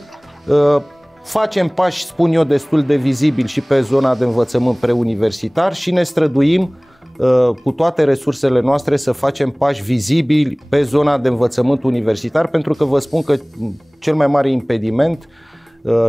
Uh, Facem pași, spun eu, destul de vizibil și pe zona de învățământ preuniversitar și ne străduim uh, cu toate resursele noastre să facem pași vizibili pe zona de învățământ universitar, pentru că vă spun că m, cel mai mare impediment, uh,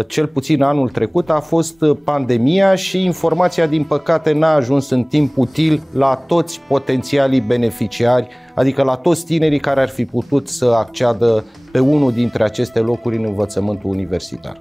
cel puțin anul trecut, a fost uh, pandemia și informația, din păcate, n-a ajuns în timp util la toți potențialii beneficiari, adică la toți tinerii care ar fi putut să acceadă pe unul dintre aceste locuri în învățământul universitar.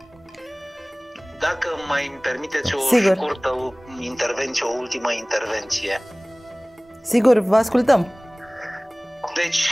Dacă mai îmi îmi permiteți o Sigur. scurtă intervenție, o ultimă intervenție. Sigur, vă ascultăm. Deci,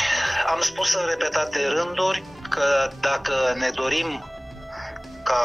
am spus în repetate rânduri că dacă ne dorim ca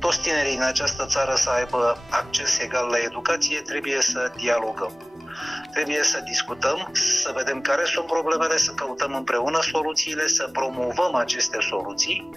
toți tinerii în această țară să aibă acces egal la educație, trebuie să dialogăm. Trebuie să discutăm, să vedem care sunt problemele, să căutăm împreună soluțiile, să promovăm aceste soluții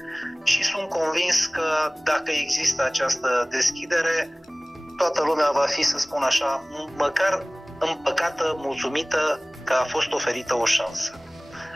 și sunt convins că dacă există această deschidere, toată lumea va fi, să spun așa, măcar împăcată, mulțumită că a fost oferită o șansă.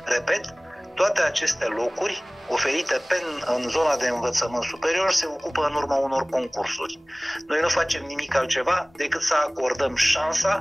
Repet, toate aceste locuri oferite pe, în zona de învățământ superior se ocupă în urma unor concursuri. Noi nu facem nimic altceva decât să acordăm șansa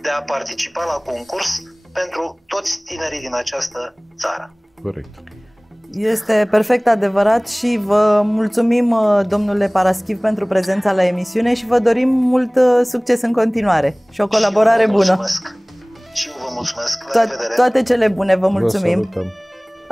de a participa la concurs pentru toți tinerii din această țară. Corect. Este perfect adevărat și vă mulțumim, uh, domnule Paraschiv, pentru prezența la emisiune și vă dorim mult uh, succes în continuare și o colaborare Și vă bună. mulțumesc. Și eu vă mulțumesc. La To- revedere. toate cele bune, vă Vă mulțumim. salutăm.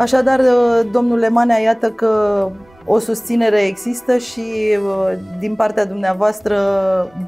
Așadar, uh, domnule Manea, iată că o susținere există și uh, din partea dumneavoastră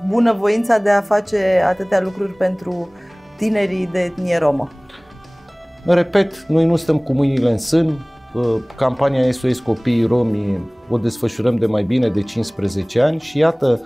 bunăvoința de a face atâtea lucruri pentru tinerii de etnie romă. Repet, noi nu stăm cu mâinile în sân. Uh, Campania SOS Copiii Romi o desfășurăm de mai bine de 15 ani și iată,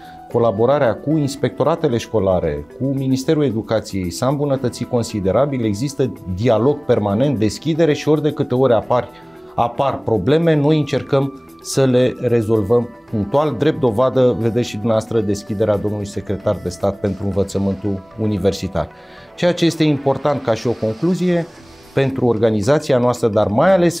colaborarea cu inspectoratele școlare, cu Ministerul Educației s-a îmbunătățit considerabil, există dialog permanent, deschidere și ori de câte ori apar, apar probleme, noi încercăm să le rezolvăm punctual. Drept dovadă, vedeți și dumneavoastră deschiderea domnului secretar de stat pentru învățământul universitar. Ceea ce este important ca și o concluzie, pentru organizația noastră, dar mai ales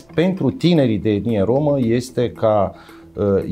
pentru tinerii de etnie romă, este ca uh,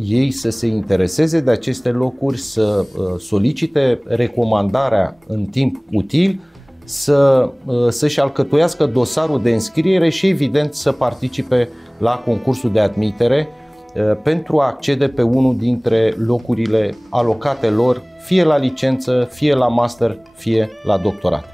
ei să se intereseze de aceste locuri, să uh, solicite recomandarea în timp util, să, uh, să-și alcătuiască dosarul de înscriere și, evident, să participe la concursul de admitere uh, pentru a accede pe unul dintre locurile alocate lor, fie la licență, fie la master, fie la doctorat.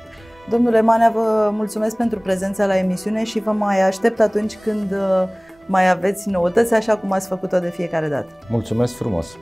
Domnule Manea, vă mulțumesc pentru prezența la emisiune și vă mai aștept atunci când uh, mai aveți noutăți, așa cum ați făcut-o de fiecare dată. Mulțumesc frumos!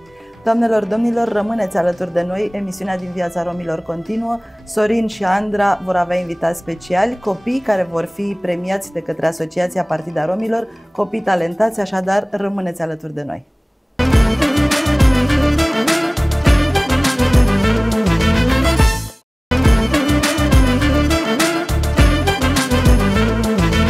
Doamnelor, domnilor, rămâneți alături de noi. Emisiunea din viața romilor continuă. Sorin și Andra vor avea invitați speciali, copii care vor fi premiați de către Asociația Partida Romilor, copii talentați, așadar rămâneți alături de noi.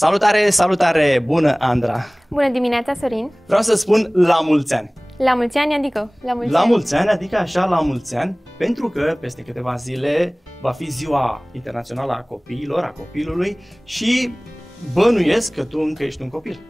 Salutare, salutare! Bună, Andra! Bună dimineața, Sorin! Vreau să spun la mulți ani! La mulți ani, adică? La mulți La ani. mulți ani, adică așa la mulți ani, pentru că peste câteva zile va fi ziua internațională a copiilor, a copilului și bănuiesc că tu încă ești un copil.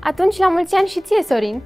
Atunci, la mulți ani și ție, Sorin!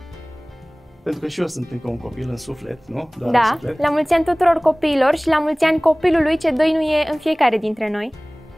Pentru că și eu sunt încă un copil în suflet, nu? Doar în da, suflet. la mulți ani tuturor copiilor și la mulți ani copilului ce dăinuie în fiecare dintre noi.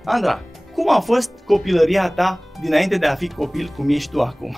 Andra, cum a fost copilăria ta dinainte de a fi copil cum ești tu acum?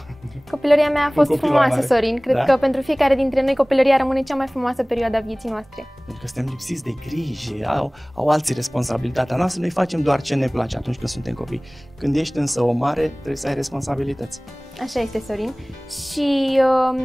Copilăria mea a fost copil frumoasă, mare. Sorin. Cred Da? că pentru fiecare dintre noi copilăria rămâne cea mai frumoasă perioadă a vieții noastre. Pentru că suntem lipsiți de grijă, au, au alții responsabilitatea noastră, noi facem doar ce ne place atunci când suntem copii. Când ești însă o mare, trebuie să ai responsabilități. Așa este, Sorin. Și uh,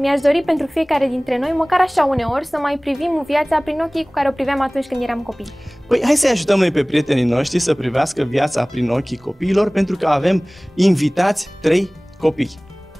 mi-aș dori pentru fiecare dintre noi, măcar așa uneori, să mai privim viața prin ochii cu care o priveam atunci când eram copii. Păi hai să-i ajutăm noi pe prietenii noștri să privească viața prin ochii copiilor, pentru că avem invitați trei copii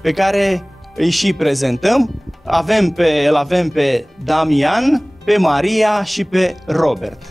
pe care îi și prezentăm. Avem pe, îl avem pe Damian, pe Maria și pe Robert.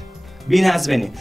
Bine ați venit!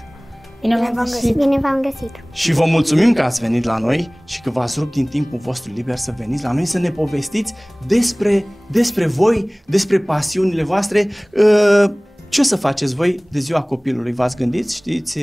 Bine v-am găsit. Bine v-am găsit. Și vă mulțumim că ați venit la noi și că v-ați rupt din timpul vostru liber să veniți la noi să ne povestiți despre, despre voi, despre pasiunile voastre. Uh, Ce o să faceți voi de ziua copilului? V-ați gândit? Știți?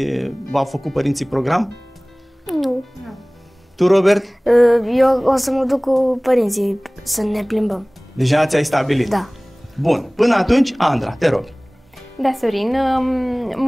V-au făcut părinții program? Nu. Tu, Robert? Eu o să mă duc cu părinții să ne plimbăm. Deja ți-ai stabilit? Da. Bun. Până atunci, Andra, te rog. Da, Sorin, um,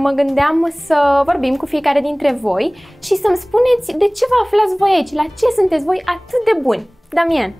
mă gândeam să vorbim cu fiecare dintre voi și să-mi spuneți de ce vă aflați voi aici, la ce sunteți voi atât de buni. Damian.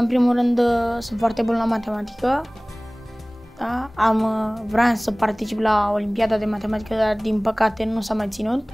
În primul rând, uh, sunt foarte bun la matematică. Da? Am uh, vreau să particip la Olimpiada de Matematică, dar din păcate nu s-a mai ținut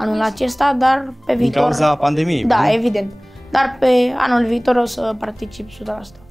anul acesta, dar pe Din viitor... cauza pandemiei. Da, nu? evident. dar pe anul viitor o să particip 100%.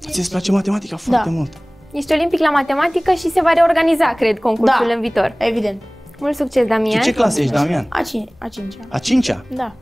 Ți îți place matematica foarte Da. mult. Ești olimpic la matematică și se va reorganiza, cred, concursul Da. în viitor. Evident. Mult succes, Damian. Și ce clasă ești, Damian? A, cin- a cincea. A cincea? Da.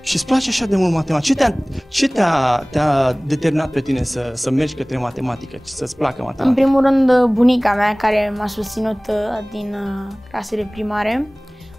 Și îți place așa de mult matematica. Ce te-a, ce te-a, te-a determinat pe tine să, să mergi către matematică, să-ți placă În matematica? primul rând, bunica mea, care m-a susținut uh, din uh, clasele primare,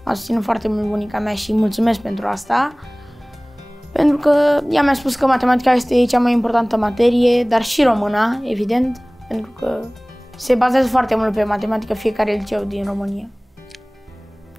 m-a susținut foarte mult bunica mea și îi mulțumesc pentru asta. Pentru că ea mi-a spus că matematica este cea mai importantă materie, dar și româna, evident, pentru că se bazează foarte mult pe matematică fiecare liceu din România.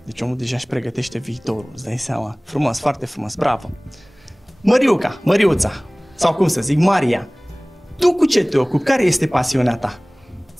Deci omul deja își pregătește viitorul, îți dai seama. Frumos, foarte frumos, bravo. Măriuca, Măriuța, sau cum să zic, Maria, tu cu ce te ocupi? Care este pasiunea ta?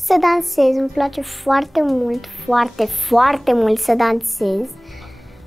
Să dansez, îmi place foarte mult, foarte, foarte mult să dansez.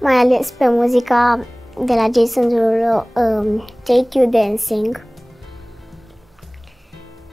Mai ales pe muzica de la Jason Derulo, um, Take You Dancing.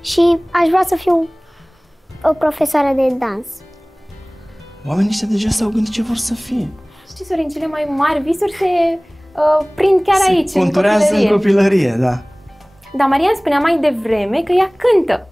Și aș vrea să fiu o profesoară de dans. Oamenii ăștia deja s-au gândit ce vor să fie. Știți, Sorin, cele mai mari visuri se uh, prind chiar Se aici, conturează în copilărie. în copilărie, da. Dar Marian spunea mai devreme că ea cântă.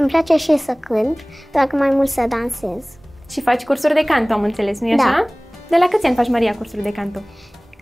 Îmi place și să cânt, dacă mai mult să dansez. Și faci cursuri de canto, am înțeles, nu-i Da. așa? De la câți ani faci, Maria, cursuri de canto?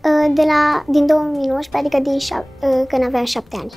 Uh, De la, din 2019, adică din șap- uh, când aveam șapte ani.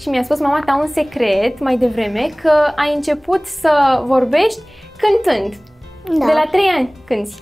Și mi-a spus mama ta un secret mai devreme că ai început să vorbești cântând. Da. De la 3 ani cânti.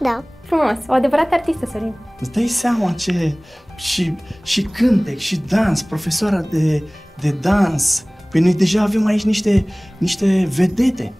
Da. Frumos, o adevărată artistă, Sorin. Îți dai seama ce... Și, și cântec, și dans, profesoara de, de dans. Păi noi deja avem aici niște, niște vedete.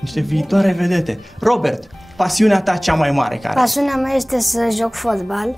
Niște viitoare vedete. Robert, pasiunea ta cea mai mare care? Pasiunea mea este să joc fotbal.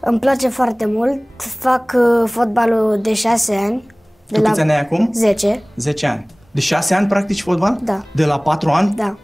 Îmi place foarte mult. Fac uh, fotbalul de 6 ani. De Tu câți ani ai acum? 10. 10 ani. De 6 ani practici fotbal? Da. De la 4 ani? Da.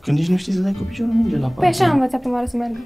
Când nici nu știi să dai cu piciorul în minge la 4 Păi așa am învățat prima oară să meargă.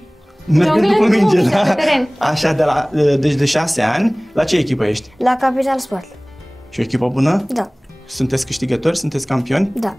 Mergând Jonglând după cu minge, mingea da? pe teren. Așa, de la, deci de 6 ani, la ce echipă ești? La Capital Sport. Și o echipă bună? Da. Sunteți câștigători? Sunteți campioni? Da.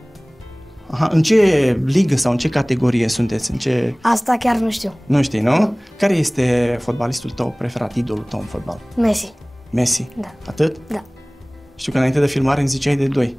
Aha, în ce ligă sau în ce categorie sunteți? În ce... Asta chiar nu știu. Nu știi, nu? Care este fotbalistul tău preferat, idolul tău în fotbal? Messi. Messi? Da. Atât? Da. Știu că înainte de filmare îmi ziceai de doi.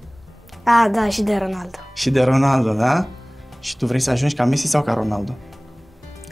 A, da, și de Ronaldo. Și de Ronaldo, da? Și tu vrei să ajungi ca Messi sau ca Ronaldo?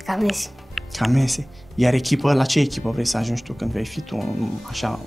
Ca Messi. Ca Messi. Iar echipă, la ce echipă vrei să ajungi tu când vei fi tu așa,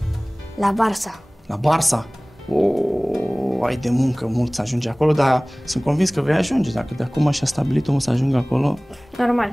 La Barça. La Barça? O, ai de muncă mult să ajungi acolo, dar sunt convins că vei ajunge. Dacă de acum și-a stabilit omul să ajungă acolo, Normal.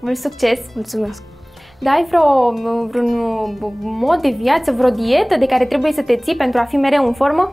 Mult succes! Mulțumesc! Da, ai vreo, vreun mod de viață, vreo dietă de care trebuie să te ții pentru a fi mereu în formă?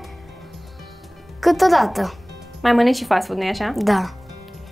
Câteodată. Mai mănânci și fast food, nu-i așa? Da.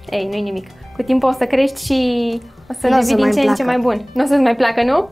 Ei, nu-i nimic. Cu timpul o să crești și o să N-o devii să din mai ce în ce placă. mai bun. Nu o să-ți mai placă, nu?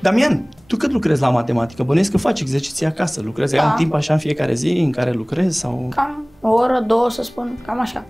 Damian, tu cât lucrezi la matematică? Bănuiesc că faci exerciții acasă. Lucrezi Da. ai un timp așa în fiecare zi în care lucrezi sau... Cam o oră, două, să spun, cam așa.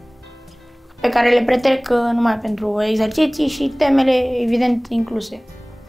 Pe care le pretrec uh, numai pentru exerciții și temele, evident, incluse.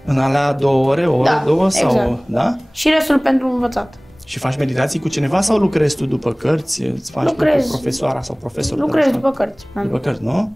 În alea două ore, o oră, Da, două sau... exact. Da? Și restul pentru învățat. Și faci meditații cu cineva sau lucrezi tu după cărți? Îți faci Lucrez. după profesoara sau profesorul? Lucrez tău? după cărți. După cărți, nu?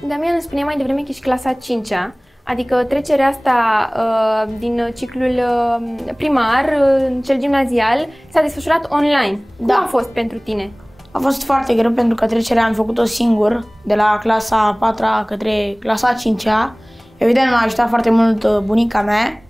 Damian îmi spunea mai devreme că ești clasa 5 -a, adică trecerea asta uh, din ciclul uh, primar uh, în cel gimnazial s-a desfășurat online. Cum Da. a fost pentru tine? A fost foarte greu pentru că trecerea am făcut-o singur, de la clasa a 4 către clasa a 5 -a. Evident, m-a ajutat foarte mult uh, bunica mea.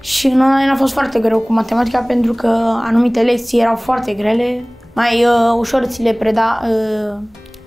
Și în online a fost foarte greu cu matematica pentru că anumite lecții erau foarte grele. Mai uh, ușor ți le, preda, uh,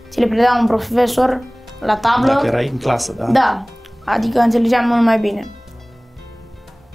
ți le preda un profesor la tablă. Dacă erai în clasă, da? Da, adică înțelegeam mult mai bine.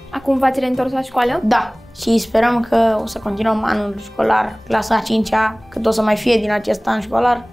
Acum v-ați reîntors la școală? Da, și sperăm că o să continuăm anul școlar, clasa a 5-a, cât o să mai fie din acest an școlar,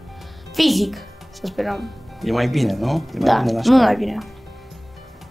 fizic, să sperăm. E mai bine, nu? E mai Da, bine la nu școală. mai bine.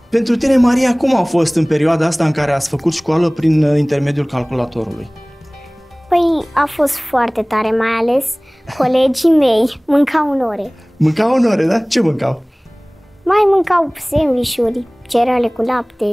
Pentru tine, Maria, cum a fost în perioada asta în care ați făcut școală prin uh, intermediul calculatorului? Păi a fost foarte tare, mai ales colegii mei mâncau în ore. Mâncau în ore, da? Ce mâncau? Mai mâncau sandvișuri, cereale cu lapte,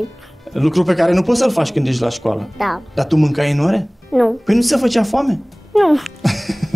Lucru pe care nu poți să-l faci când ești la școală. da, Dar tu mâncai în ore? nu, Păi nu ți se făcea foame? nu,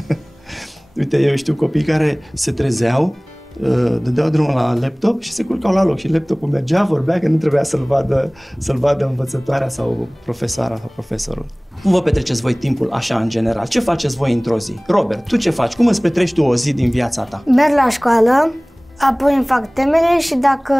Uite, eu știu copii care se trezeau uh, dădeau drumul la laptop și se culcau la loc și laptopul mergea, vorbea că nu trebuia să-l vadă, să-l vadă învățătoarea sau profesoara sau profesorul. Cum vă petreceți voi timpul așa în general? Ce faceți voi într-o zi? Robert, tu ce faci? Cum îți petreci tu o zi din viața ta? Merg la școală, apoi îmi fac temele și dacă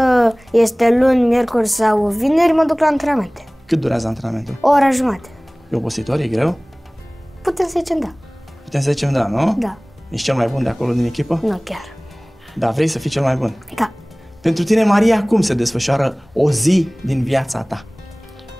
este luni, miercuri sau vineri, mă duc la antrenamente. Cât durează antrenamentul? O oră jumate. E obositor? E greu? Putem să zicem da. Putem să zicem da, nu? Da. Ești cel mai bun de acolo din echipă? Nu chiar. Da, vrei să fii cel mai bun? Da. Pentru tine, Maria, cum se desfășoară o zi din viața ta?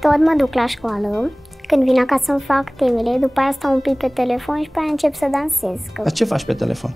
Tot mă duc la școală, când vin acasă îmi fac temele, după aia stau un pic pe telefon și pe aia încep să dansez. Că Dar ce faci pe telefon?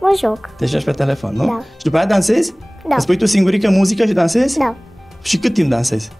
Mă joc. Te joci pe telefon, nu? Da. Și după aia dansezi? Da. Îți pui tu singurică muzică și dansezi? Da. Și cât timp dansezi?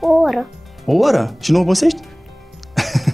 O oră. O oră? Și nu obosești?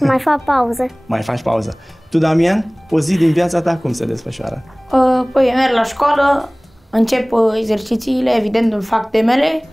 Mai fac pauză. Mai faci pauză. Tu, Damian, o zi din viața ta cum se desfășoară? Uh, Păi merg la școală, încep uh, exercițiile, evident îmi fac temele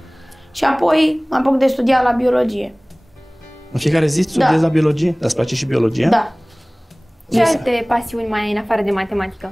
și apoi mă apuc de studia la biologie. În fiecare zi studiezi la biologie? Dar îți place și biologia? Da. Ce alte pasiuni mai ai în afară de matematică?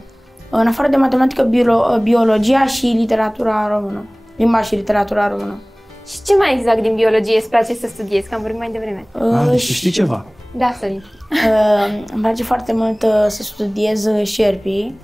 În afară de matematică, biolo- biologia și literatura română. Limba și literatura română. Și ce mai exact din biologie îți place să studiezi? Că am vorbit mai devreme. Ah, deci tu știi ceva. Da, Sorin. Uh, îmi place foarte mult uh, să studiez uh, șerpii.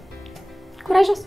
Curajos.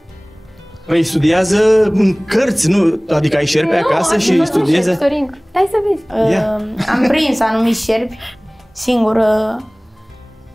Păi studiază în cărți, nu? Adică ai șerpe acasă și nu, studieze? Sorin, stai să vezi. Uh, Ia. am prins anumiți șerpi singur, uh,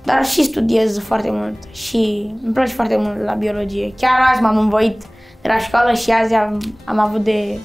dar și studiez foarte mult și îmi place foarte mult la biologie. Chiar azi m-am învoit de la școală și azi am, am avut de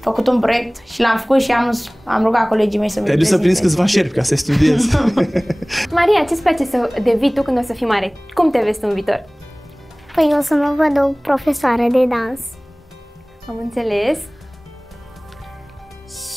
făcut un proiect și l-am făcut și am, am rugat colegii mei să mi Te-ai dus să prinzi câțiva șerpi ca să studiezi. Maria, ce-ți place să devii tu când o să fii mare? Cum te vezi tu în viitor? Păi o să mă văd o profesoară de dans. Am înțeles.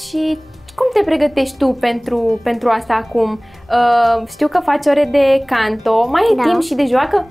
Și cum te pregătești tu pentru, pentru asta acum? Uh, știu că faci ore de canto. Mai e Da. timp și de joacă?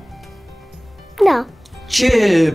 Da. Ce,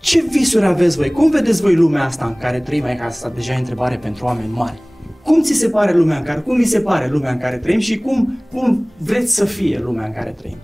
ce visuri aveți voi? Cum vedeți voi lumea asta în care trăim? Mai ca asta deja e întrebare pentru oameni mari. Cum ți se pare lumea în care, cum vi se pare lumea în care trăim și cum, cum vreți să fie lumea în care trăim?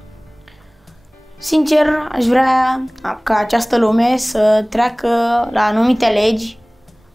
Sincer, aș vrea ca această lume să treacă la anumite legi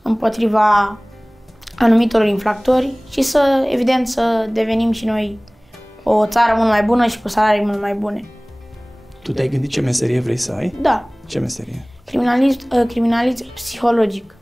împotriva anumitor infractori și să, evident, să devenim și noi o țară mult mai bună și cu salarii mult mai bune. Tu te-ai gândit ce meserie vrei să ai? Da, Ce meserie? criminalist, uh, criminalist psihologic.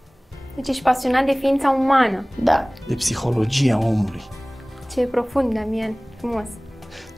Deci ești pasionat de ființa umană. Da. De psihologia omului. Ce profund, Damian. Frumos.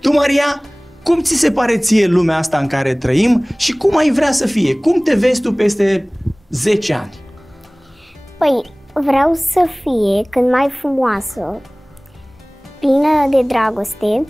Tu, Maria, cum ți se pare ție lumea asta în care trăim și cum ai vrea să fie? Cum te vezi tu peste 10 ani? Păi vreau să fie cât mai frumoasă, plină de dragoste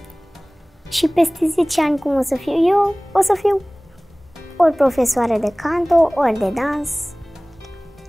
și peste 10 ani cum o să fiu eu, o să fiu ori profesoară de canto, ori de dans.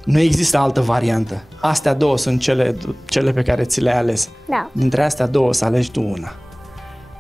Nu există altă variantă. Astea două sunt cele, cele pe care ți le-ai ales. Da. Dintre astea două să alegi tu una.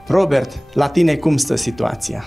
Robert, la tine cum stă situația?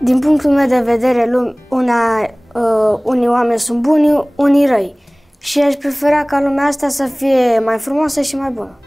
Din punctul meu de vedere, lum- una, uh, unii oameni sunt buni, unii răi. Și aș prefera ca lumea asta să fie mai frumoasă și mai bună.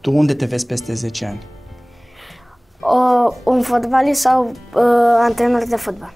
Tu unde te vezi peste 10 ani? Uh, un fotbalist sau uh, antrenor de fotbal.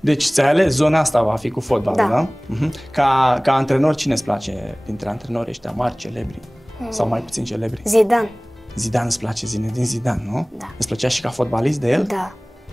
Deci ți-ai ales zona asta va fi cu fotbalul, Da. da? Mhm. Ca, ca antrenor, cine îți place dintre antrenorii ăștia mari, celebri? Mm. Sau mai puțin celebri? Zidane. Zidane îți place, Zinedine Zidane, nu? Da. Îți plăcea și ca fotbalist de el? Da.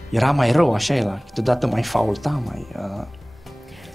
Era mai rău, așa el, câteodată mai faulta, mai... Uh...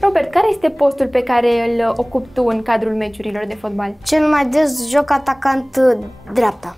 Robert, care este postul pe care îl ocupi tu în cadrul meciurilor de fotbal? Cel mai des joc atacant uh, dreapta.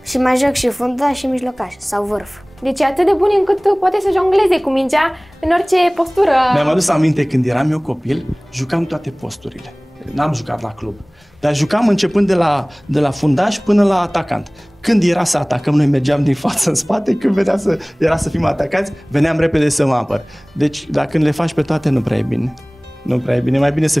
Și mai joc și fundaș și mijlocaș sau vârf. Deci e atât de bun încât poate să jongleze cu mingea în orice postură. Mi-am adus aminte când eram eu copil, jucam toate posturile. N-am jucat la club. Dar jucam începând de la, de la fundaș până la atacant. Când era să atacăm, noi mergeam din față în spate, când venea să, era să fim atacați, veneam repede să mă apăr. Deci, dacă când le faci pe toate, nu prea e bine. Nu prea e bine, mai bine să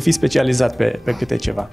fii specializat pe, pe câte ceva.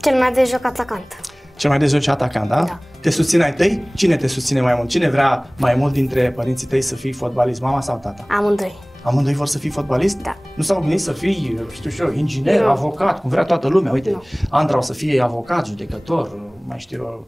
Cel mai des joc atacant. Cel mai des joci atacant, da? da? Te susține ai tăi? Cine te susține mai mult? Cine vrea mai mult dintre părinții tăi să fii fotbalist, mama sau tata? Amândoi. Amândoi vor să fii fotbalist? Da. Nu s-au gândit să fii, știu și eu, inginer, Nu. avocat, cum vrea toată lumea. Uite, Andra o să fie avocat, judecător, mai știu eu.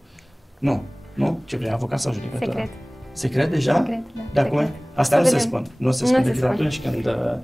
Nu, nu? Ce vrea, avocat sau judecător? Secret. Secret deja? Secret, da. Dar secret. cum? Asta Să nu se vedem. spun. Nu se Nu spune se decât spune. atunci când, uh,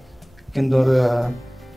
când doar uh,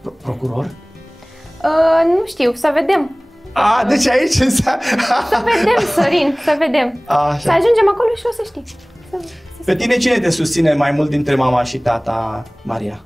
pro- procuror. Uh, nu știu, să vedem. A, deci aici înseamnă... Să vedem, Sorin, să vedem. Așa. Să ajungem acolo și o să știi. Să... Pe tine cine te susține mai mult dintre mama și tata, Maria?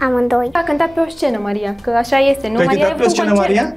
Amândoi. A cântat pe o scenă, Maria, că așa este, nu? Tu ai Maria cântat e pe o un scenă, concert. Maria?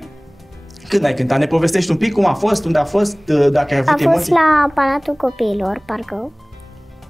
Când ai cântat? Ne povestești un pic cum a fost, unde a fost, uh, dacă ai avut A fost emoții? la Palatul Copiilor, parcă,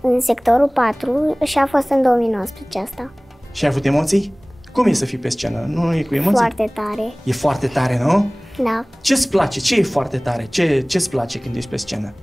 în sectorul 4 și a fost în 2019 asta. Și ai avut emoții? Cum e să fii pe scenă? Nu e cu emoții? Foarte tare, E foarte tare, nu? da. Ce-ți place? Ce e foarte tare? Ce, ce-ți place când ești pe scenă?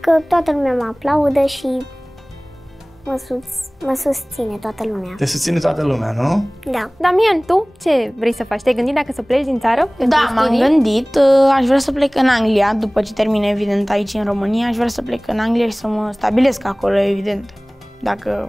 Că toată lumea mă aplaudă și mă, sus, mă susține toată lumea. Te susține toată lumea, nu? Da. Damian, tu ce vrei să faci? Te-ai gândit dacă să pleci din țară? pentru Da, m-am studii? gândit. uh, Aș vrea să plec în Anglia, după ce termin, evident, aici în România. Aș vrea să plec în Anglia și să mă stabilesc acolo, evident. Dacă...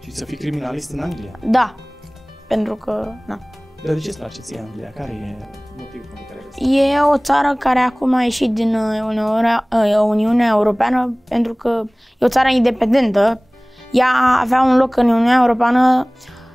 Și să fii criminalist în Anglia. Da. Pentru că, na. Dar de ce îți place ție Anglia? Care e motivul pentru care vrei să E o țară care acum a ieșit din uh, Uniunea, uh, Uniunea Europeană pentru că e o țară independentă. Ea avea un loc în Uniunea Europeană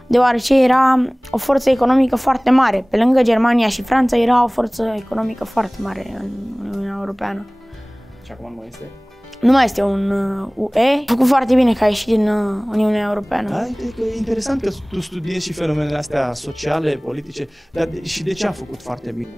deoarece era o forță economică foarte mare. Pe lângă Germania și Franța era o forță economică foarte mare în Uniunea Europeană. Și acum nu mai este? Nu mai este un uh, UE. A făcut foarte bine că a ieșit din uh, Uniunea Europeană. Da, uite că e interesant că tu studiezi și fenomenele astea sociale, politice, dar de, și de ce a făcut foarte bine?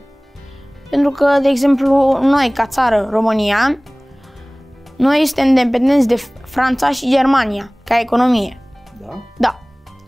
Pentru că, de exemplu, noi, ca țară, România, noi suntem dependenți de Franța și Germania, ca economie. Da? Da.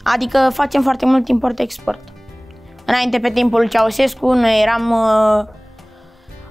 Adică facem foarte mult import-export. Înainte, pe timpul Ceaușescu, noi eram uh,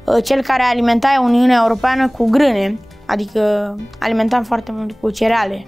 uh, cel care alimenta Uniunea Europeană cu grâne, adică alimentam foarte mult cu cereale.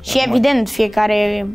Și evident, fiecare,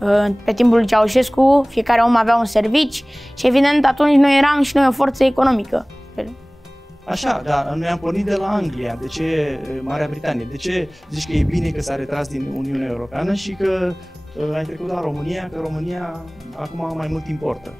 uh, pe timpul Ceaușescu, fiecare om avea un servici și evident atunci noi eram și noi o forță economică. Așa, dar noi am pornit de la Anglia. De ce Marea Britanie? De ce zici că e bine că s-a retras din Uniunea Europeană și că uh, ai trecut la România, că România acum mai mult importă?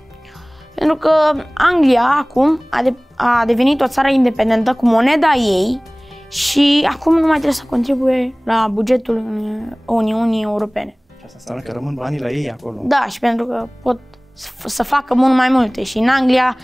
Pentru că Anglia acum a, de, a devenit o țară independentă cu moneda ei și acum nu mai trebuie să contribuie la bugetul Uni- Uniunii Europene. Și asta înseamnă că rămân banii la ei acolo. Da, și pentru că pot să f- să facă mult mai multe și în Anglia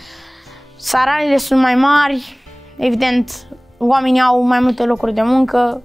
salariile sunt mai mari, evident, oamenii au mai multe locuri de muncă,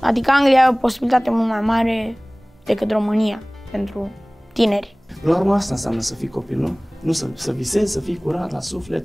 adică Anglia are o posibilitate mult mai mare decât România pentru tineri. La urmă asta înseamnă să fii copil, nu? Nu să, să visezi, să fii curat la suflet.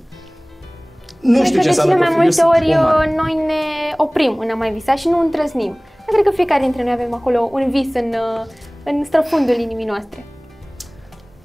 Nu Cred știu că ce de cele înseamnă mai copil, eu multe sunt ori om mare. uh, noi ne oprim în a mai visa și nu întrăznim. Eu cred că fiecare dintre noi avem acolo un vis în, uh, în străfundul inimii noastre.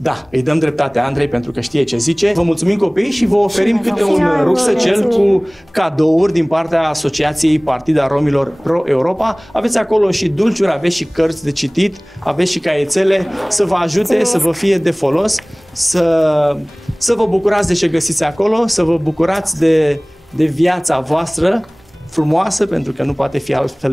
Da, îi dăm dreptate Andrei pentru că știe ce zice. Vă mulțumim copii și vă oferim câte un noi vă rucsăcel mulțumim. cu cadouri din partea Asociației Partida Romilor Pro Europa. Aveți acolo și dulciuri, aveți și cărți de citit, aveți și caiețele să vă ajute, să vă fie de folos, să, să vă bucurați de ce găsiți acolo, să vă bucurați de, de viața voastră frumoasă, pentru că nu poate fi altfel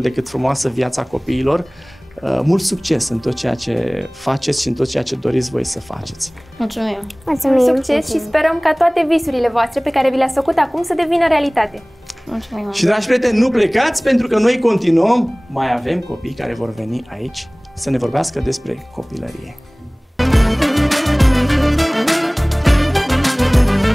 decât frumoasă viața copiilor. Uh, Mult succes în tot ceea ce faceți și în tot ceea ce doriți voi să faceți. Mulțumim! Mulțumim. Succes și sperăm ca toate visurile voastre pe care vi le-ați făcut acum să devină realitate. Mulțumim! Și, dragi prieteni, nu plecați pentru că noi continuăm. Mai avem copii care vor veni aici să ne vorbească despre copilărie.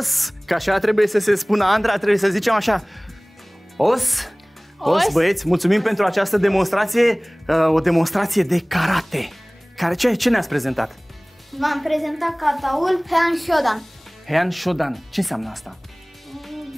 Os, că așa trebuie să se spună Andra, trebuie să zicem așa. Os, os, Os. băieți, mulțumim pentru această demonstrație, uh, o demonstrație de karate. Care, ce, ce ne-ați prezentat? V-am prezentat cataul Heian Shodan. Heian Shodan. Ce înseamnă asta?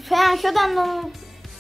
Heian Shodan,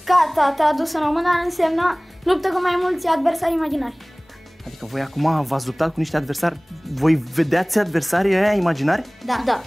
kata tradus în română, ar însemna luptă cu mai mulți adversari imaginari. Adică voi acum v-ați luptat cu niște adversari, voi vedeați adversarii aia imaginari? Da. da.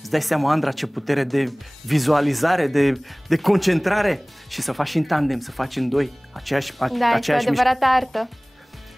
Îți dai seama, Andra, ce putere de vizualizare, de, de concentrare și să faci și în tandem, să faci în doi aceeași, a, Da, este o aceeași adevărată artă.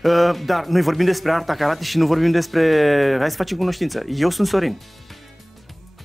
Uh, dar noi vorbim despre arta karate și nu vorbim despre... Hai să facem cunoștință. Eu sunt Sorin.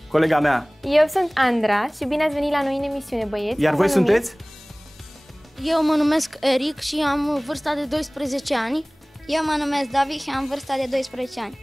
Colega mea. Eu sunt Andra și bine ați venit la noi în emisiune, băieți. Iar Cum voi vă numiți? sunteți? Eu mă numesc Eric și am vârsta de 12 ani. Eu mă numesc David și am vârsta de 12 ani.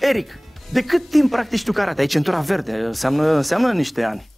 Eric, de cât timp practici tu karate? Ai centura verde, înseamnă, înseamnă niște ani.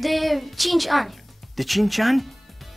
De 5 ani. De 5 ani?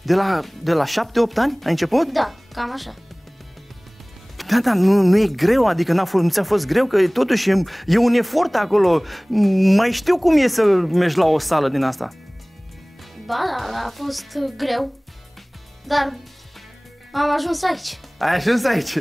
De la, de la 7-8 ani ai început? Da, cam așa. Da, da, nu, nu e greu, adică n-a fost, nu ți-a fost greu, că totuși e, e un efort acolo. Mai știu cum e să mergi la o sală din asta. Ba, da, a fost greu. Dar am ajuns aici. Ai ajuns aici.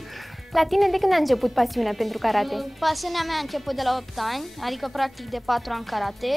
La tine de când a început pasiunea pentru karate? Pasiunea mea a început de la 8 ani, adică practic de 4 ani karate.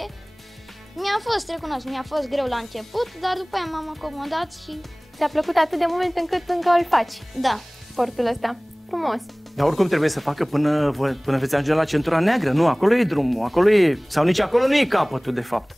Mi-a fost, recunosc, mi-a fost greu la început, dar după aia m-am acomodat și... Ți-a plăcut atât de mult încât încă îl faci? Da. Sportul ăsta. Frumos. Dar oricum trebuie să facă până, vă- până veți ajunge la centura neagră. Nu, acolo e drumul, acolo e... Sau nici acolo nu e capătul, de fapt.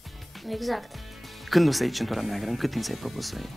Exact. Când o să iei centura neagră? În cât timp ți-ai propus să iei?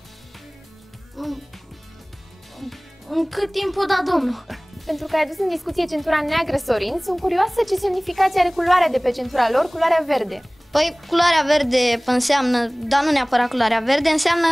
În, în cât timp o da domnul? Pentru că ai adus în discuție centura neagră, Sorin, sunt curioasă ce semnificație are culoarea de pe centura lor, culoarea verde. Păi culoarea verde înseamnă, dar nu neapărat culoarea verde, înseamnă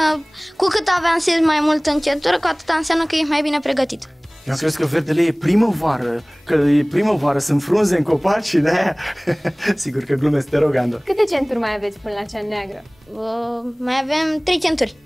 cu cât avansezi mai mult în centură, cu atât înseamnă că ești mai bine pregătit. Eu cred că verdele e primăvară, că e primăvară, sunt frunze în copaci și de-aia... Sigur că glumesc, te rog, Ando. Câte centuri mai aveți până la cea neagră? Uh, mai avem trei centuri.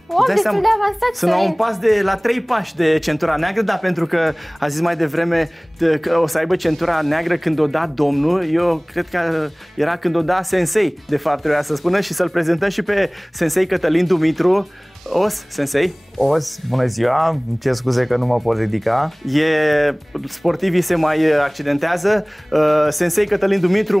O, Îți dai destul seama? de avansat, Sunt la un Sorin. pas de la trei pași de centura neagră, dar pentru că a zis mai devreme t- că o să aibă centura neagră când o da domnul, eu cred că era când o da Sensei, de fapt trebuia să spună și să-l prezentăm și pe Sensei Cătălin Dumitru. Os, Sensei. Os, bună ziua, îmi cer scuze că nu mă pot ridica. E, sportivii se mai accidentează. Uh, Sensei Cătălin Dumitru,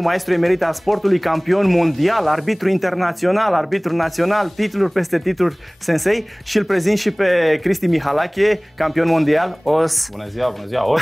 maestru emerit al sportului, campion mondial, arbitru internațional, arbitru național, titluri peste titluri Sensei și îl prezint și pe Cristi Mihalache, campion mondial. Os. Bună ziua, bună ziua, Os.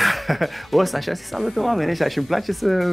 Os, așa se salută oamenii ăștia și îmi place să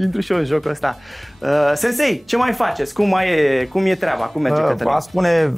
intru și eu în jocul ăsta. Uh, Sensei, ce mai faceți? Cum, mai e, cum e treaba? Cum merge Uh, Cătălin? A spune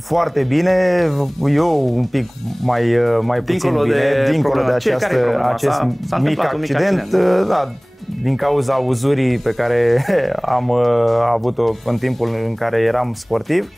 foarte bine, eu un pic mai, uh, mai puțin Dincolo bine, de dincolo de problemă. Ce- care e această, problema? acest S-a- s-a mic întâmplat un mic accident, accident, uh, da, din cauza uzurii pe care am uh, avut-o în timpul în care eram sportiv.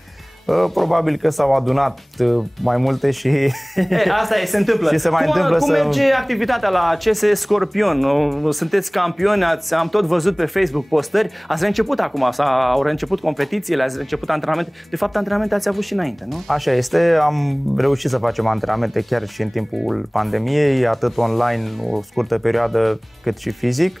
Uh, Probabil că s-au adunat uh, mai multe și E, asta e, se întâmplă. Și se mai cum, întâmplă cum să- merge activitatea la CS Scorpion? O, Sunteți campioni, ați, am tot văzut pe Facebook postări. Ați reînceput acum, sau au reînceput competițiile, ați reînceput antrenamente. De fapt, antrenamente ați avut și înainte, nu? Așa este, am reușit să facem antrenamente chiar și în timpul pandemiei, atât online o scurtă perioadă cât și fizic.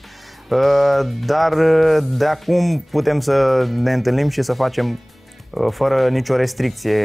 Uh, Dar uh, de acum putem să ne întâlnim și să facem uh, fără nicio restricție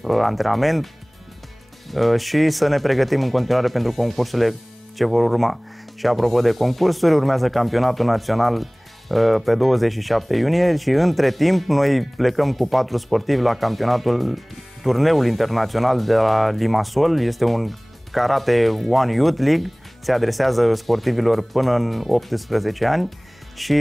uh, antrenament uh, și să ne pregătim în continuare pentru concursurile ce vor urma. Și apropo de concursuri, urmează campionatul național uh, pe 27 iunie și între timp noi plecăm cu patru sportivi la campionatul turneul internațional de la Limassol. Este un karate One Youth League, se adresează sportivilor până în 18 ani și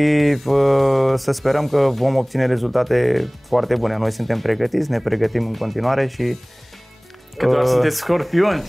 uh, să sperăm că vom obține rezultate foarte bune. Noi suntem pregătiți, ne pregătim în continuare și Că doar uh, sunteți scorpioni.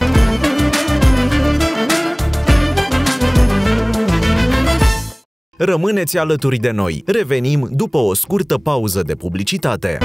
Rămâneți alături de noi. Revenim după o scurtă pauză de publicitate.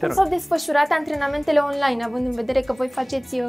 Cum rog. s-au desfășurat antrenamentele online, având în vedere că voi faceți uh,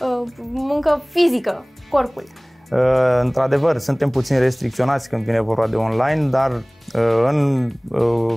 uh, muncă fizică, corpul. Uh, Într-adevăr, suntem puțin restricționați când vine vorba de online, dar uh, în uh,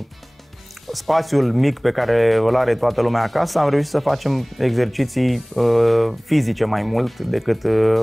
spațiul mic pe care îl are toată lumea acasă am reușit să facem exerciții uh, fizice mai mult decât uh,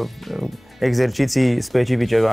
exerciții specifice, uh,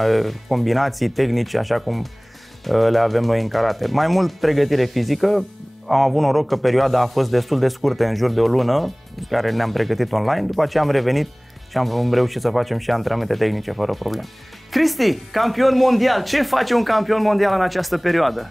combinații tehnice, așa cum uh, le avem noi în karate. Mai mult pregătire fizică, am avut noroc că perioada a fost destul de scurtă, în jur de o lună, care ne-am pregătit online, după aceea am revenit și am reușit să facem și antrenamente tehnice fără probleme. Cristi, campion mondial, ce face un campion mondial în această perioadă?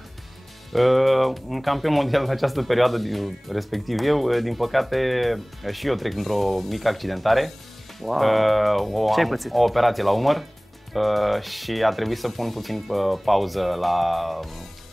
Uh, un campion mondial în această perioadă, respectiv eu, uh, din păcate uh, și eu trec într-o mică accidentare. Wow. Uh, o, Ce ai pățit? o operație la umăr uh, și a trebuit să pun puțin uh, pauză la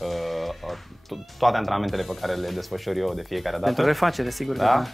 uh, to- toate antrenamentele pe care le desfășor eu de fiecare dată. Pentru refacere, sigur că Da. da.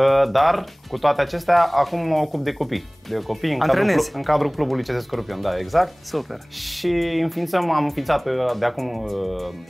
Uh, Dar, cu toate acestea, acum mă ocup de copii. De copii în cadrul, Antrenezi? clu- în cadrul clubului CS Scorpion, da, exact. Super. Și înființăm, am înființat uh, de acum uh,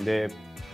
de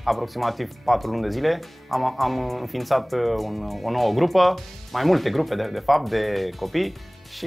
aproximativ 4 luni de zile, am, am înființat uh, un, o nouă grupă, mai multe grupe de, de fapt de copii și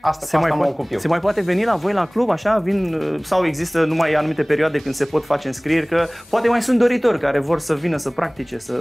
asta, Se cu mai, asta mă poate, ocup eu. se mai poate veni la voi la club, așa, vin, uh, sau există numai anumite perioade când se pot face înscrieri, că poate mai sunt doritori care vor să vină să practice, să...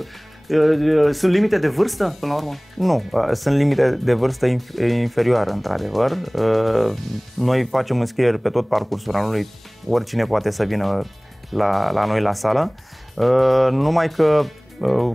uh, uh, Sunt limite de vârstă, până la urmă? Nu, uh, sunt limite de vârstă inf- inferioară, într-adevăr. Uh, Noi facem înscrieri pe tot parcursul anului, oricine poate să vină la, la noi la sală. Uh, Numai că uh,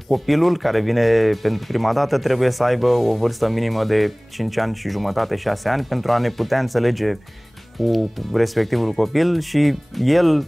copilul care vine pentru prima dată trebuie să aibă o vârstă minimă de 5 ani și jumătate, 6 ani, pentru a ne putea înțelege cu respectivul copil și el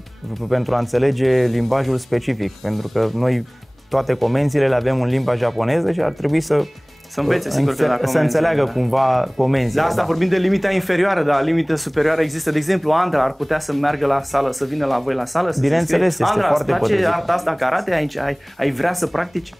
pentru a înțelege limbajul specific, pentru că noi toate comenzile le avem în limba japoneză și ar trebui să Să învețe, sigur că la să comenzile, înțeleagă da. cumva comenzile. Da, asta da. vorbim de limita inferioară, dar limita superioară există. De exemplu, Andra ar putea să meargă la sală, să vină la voi la sală, să se Bineînțeles, înscrie. este Andra, foarte îți place potrivit. arta asta, karate? Aici ai, ai vrea să practici?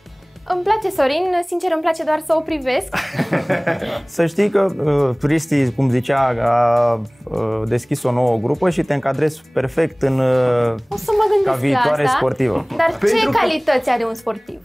Îmi place Sorin, sincer îmi place doar să o privesc. Să știi că uh, Cristi, cum zicea, a uh, deschis o nouă grupă și te încadrezi perfect în uh, O să mă gândesc ca viitoare la asta. sportivă. Dar ce Pentru că- calități are un sportiv?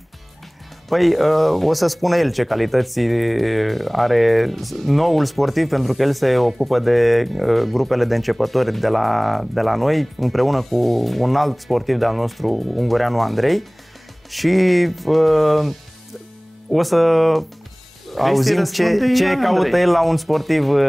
Păi uh, o să spună el ce calități are noul sportiv pentru că el se ocupă de uh, grupele de începători de la, de la noi împreună cu un alt sportiv de-al nostru, ungureanul Andrei și uh, o să auzim ce, răspunde ce Ioan caută Andrei. el la un sportiv uh,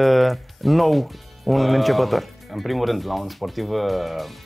nou, un Uh, începător. În primul rând, la un sportiv, uh,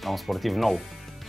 la un sportiv nou,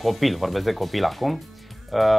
copil, vorbesc de copil acum, uh,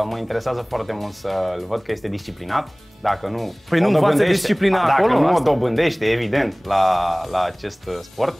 mă interesează foarte mult să-l văd că este disciplinat. Dacă nu, Păi o nu învață dobândește- disciplina dacă acolo, nu o asta. dobândește, evident, la, la acest uh, sport,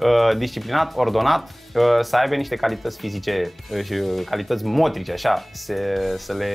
uh, disciplinat, ordonat, uh, să aibă niște calități fizice uh, și uh, calități motrice, așa, se, să le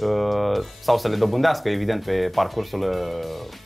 uh, sau să le dobândească, evident, pe parcursul uh, uh,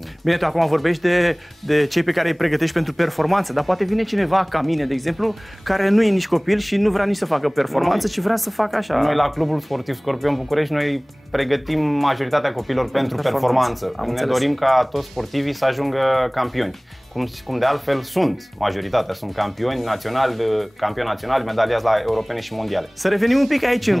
Bine, tu acum vorbești de, de cei pe care îi pregătești pentru performanță, dar poate vine cineva ca mine, de exemplu, care nu e nici copil și nu vrea nici să facă performanță, Noi- ci vrea să facă așa. Noi la Clubul Sportiv Scorpion București noi pregătim majoritatea copilor pentru performanță. performanță. Am ne înțeles. dorim ca toți sportivii să ajungă campioni. Cum, cum de altfel sunt, majoritatea sunt campioni naționali, campioni naționali, medaliați la europene și mondiale. Să revenim un pic aici, în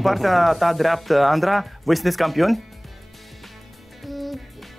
partea ta dreaptă, Andra. Voi sunteți campioni?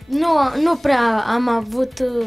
Nu, nu prea am avut... uh,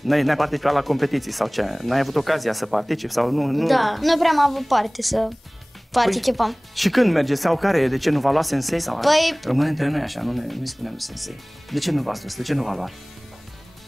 N-ai, n-ai participat la competiții sau ce? N-ai avut ocazia să participi sau nu? nu? Da. Nu prea am avut parte să participăm. Și când mergeți sau care e? De ce nu v-a luat sensei? Sau Păi- Rămâne între noi așa, nu ne, nu-i spunem sensei. De ce nu v-a dus? De ce nu v-a luat?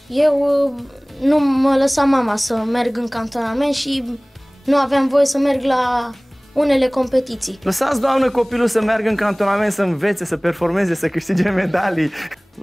Eu uh, nu mă lăsa mama să merg în cantonament și nu aveam voie să merg la unele competiții. Lăsați, doamnă, copilul să meargă în cantonament, să învețe, să performeze, să câștige medalii.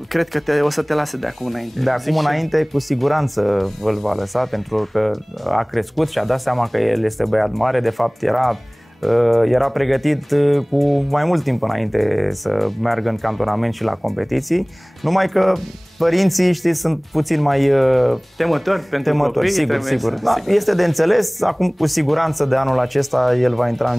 Cred că te, o să te lase de acum înainte. De acum Zic și- înainte, cu siguranță îl va lăsa, pentru că a crescut și a dat seama că el este băiat mare. De fapt, era, uh, era pregătit uh, cu mai mult timp înainte să meargă în cantonament și la competiții. Numai că părinții, știți, sunt puțin mai uh, temători pentru temători, copii, sigur, trebuie sigur. să- Da, sigur. este de înțeles. Acum, cu siguranță, de anul acesta, el va intra în,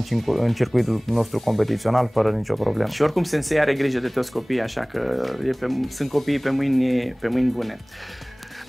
circu- în circuitul nostru competițional fără nicio problemă. Și oricum Sensei are grijă de toți copiii, așa că e pe, sunt copiii pe mâini, pe mâini bune.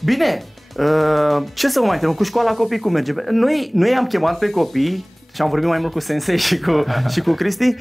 Bine, uh, ce să vă mai întrebăm? Cu școala copii cum merge? Noi, noi am chemat pe copii și am vorbit mai mult cu Sensei și cu, și cu Cristi.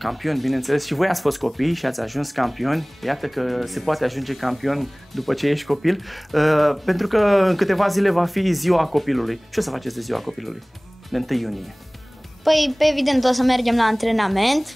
Uh, campioni, bineînțeles, și voi ați fost copii și ați ajuns campioni. Iată că se poate ajunge campion după ce ești copil, uh, pentru că în câteva zile va fi ziua copilului. Ce o să faceți de ziua copilului? De 1 iunie. Păi, pe evident, o să mergem la antrenament.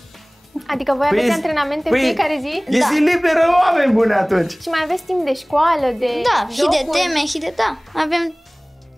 Adică voi Păi aveți e- antrenamente păi în fiecare zi? E zi liberă, oameni buni atunci! Și mai aveți timp de școală, de Da, și de jocuri? teme, și de da. Avem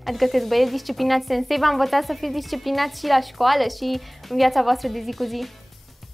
Adică sunteți băieți disciplinați, sensei v-a învățat să fiți disciplinați și la școală și în viața voastră de zi cu zi?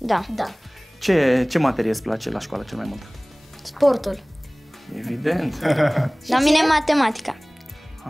Da. Da. Ce, ce materie îți place la școală cel mai mult? Sportul. Evident. La mine matematica.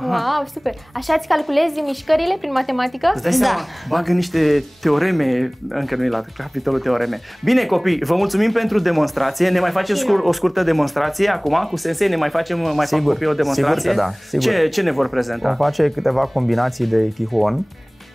Wow, super. Așa îți calculezi mișcările prin matematică? Îți dai seama, bagă niște teoreme, încă nu e la capitolul teoreme. Bine copii, vă mulțumim pentru demonstrație, ne mai facem scur, o scurtă demonstrație acum, cu Sensei ne mai facem, mai fac copii o demonstrație? Sigur că da, sigur. Ce, ce ne vor prezenta? Vom face câteva combinații de Tihon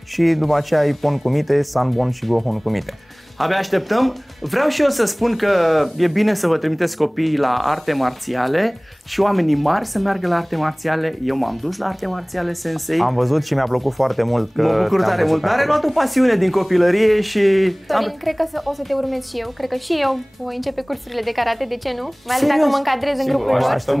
și după aceea Ipon Kumite, Sanbon și Gohon Kumite. Abia așteptăm. Vreau și eu să spun că e bine să vă trimiteți copiii la arte marțiale și oamenii mari să meargă la arte marțiale. Eu m-am dus la arte marțiale sensei. Am văzut și mi-a plăcut foarte mult că Mă bucur te-am tare văzut mult. Dar ai acolo. luat o pasiune din copilărie și... Torin, cred că să- o să te urmez și eu. Cred că și eu voi începe cursurile de karate, de ce nu? Mai ales Serios? dacă mă încadrez în grupul lor. așteptăm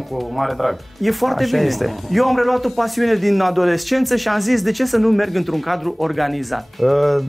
cu mare drag. E foarte Așa bine. este. Eu am reluat o pasiune din adolescență și am zis de ce să nu merg într-un cadru organizat. Uh,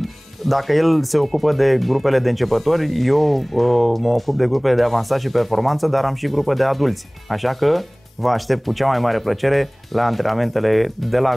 Dacă el se ocupă de grupele de începători, eu uh, mă ocup de grupele de avansat și performanță, dar am și grupe de adulți. Așa că vă aștept cu cea mai mare plăcere la antrenamentele de la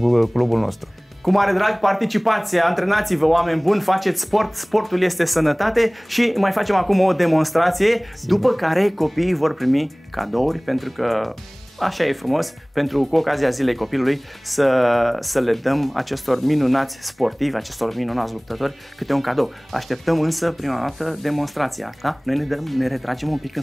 uh, clubul nostru. Cu mare drag, participați, antrenați-vă oameni buni, faceți sport, sportul este sănătate și mai facem acum o demonstrație, după care copiii vor primi cadouri pentru că așa e frumos, pentru cu ocazia zilei copilului să, să le dăm acestor minunați sportivi, acestor minunați luptători câte un cadou. Așteptăm însă prima dată demonstrația, da? Noi ne, dăm, ne retragem un pic în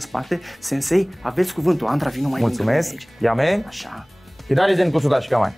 spate. Sensei, aveți cuvântul. Andra, vină mai lângă Mulțumesc. mine aici. Yame. Așa. Hidari zen kusuda shikamai.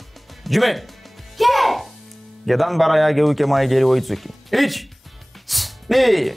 Jume. Gedan baraya ge uke mai geri oitsuki. Ich. Ni.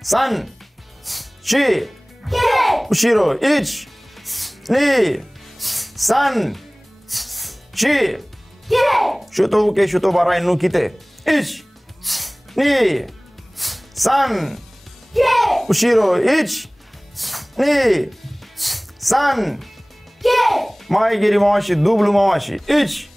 San. Shi. Ushiro. Ich. Ni. San. Shi. Shuto uke shuto barai no kite. Ich. Ni. San. Ushiro. Ich. Ni. San. Mai geri mawashi, dublu mawashi. Ich.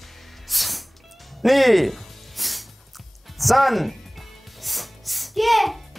Ni. San.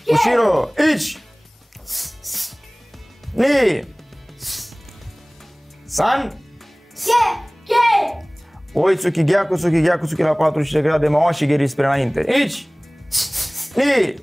Ushiro. Ich. Ni. San. Oitsuki, gyakusuki, gyakusuki la 40 de grade, mawashi geri spre înainte. Ich. Ni.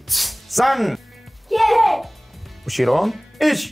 San. Ushiro. Ich.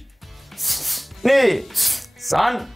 Ni. San.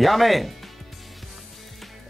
Yame.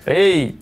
Ei.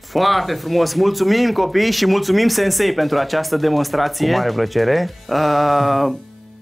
Foarte frumos! Mulțumim copii și mulțumim Sensei pentru această demonstrație. Cu mare plăcere. Uh,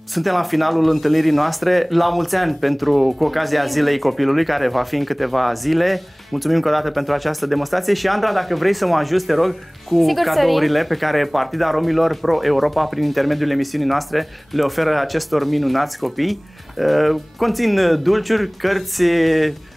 suntem la finalul întâlnirii noastre. La mulți ani pentru, cu ocazia Zilei Copilului, care va fi în câteva zile. Mulțumim încă o dată pentru această demonstrație și Andra, dacă vrei să mă ajuți, te rog, cu Sigur, cadourile pe care Partida Romilor Pro Europa, prin intermediul emisiunii noastre, le oferă acestor minunați copii. Uh, Conțin uh, dulciuri, cărți,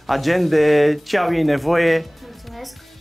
agende, ce au ei nevoie.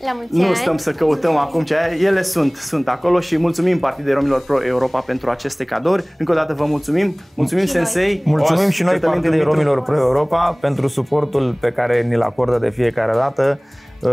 La mulți Nu ani. stăm să căutăm acum ce ai. ele sunt, sunt acolo și mulțumim Partidei Romilor Pro Europa pentru aceste cadouri. Încă o dată vă mulțumim. Mulțumim Sensei. Mulțumim și noi Cătălin Partidei Dumitru. Romilor Pro Europa pentru suportul pe care ni-l acordă de fiecare dată, uh,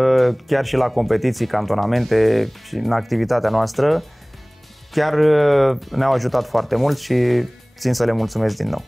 chiar și la competiții, cantonamente și în activitatea noastră. Chiar uh, ne-au ajutat foarte mult și țin să le mulțumesc din nou.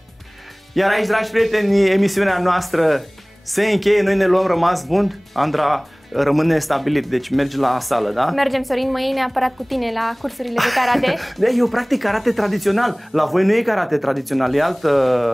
Iar aici, dragi prieteni, emisiunea noastră se încheie. Noi ne luăm rămas bun. Andra rămâne stabilit, deci mergi la sală, da? Mergem, Sorin, mă iei neapărat cu tine la cursurile de karate. De, eu practic karate tradițional. La voi nu e karate tradițional, e alt,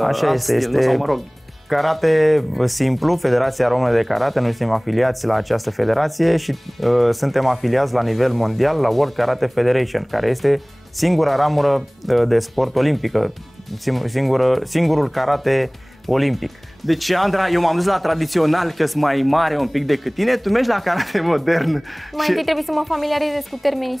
Așa alt este, stil, nu? este Sau, mă rog, karate simplu, Federația Română de Karate, noi suntem afiliați la această federație și uh, suntem afiliați la nivel mondial la World Karate Federation, care este singura ramură uh, de sport olimpică, sim- singură, singurul karate olimpic. Deci, Andra, eu m-am dus la tradițional, că sunt mai mare un pic decât tine, tu mergi la karate modern. Mai întâi trebuie să mă familiarizez cu termenii,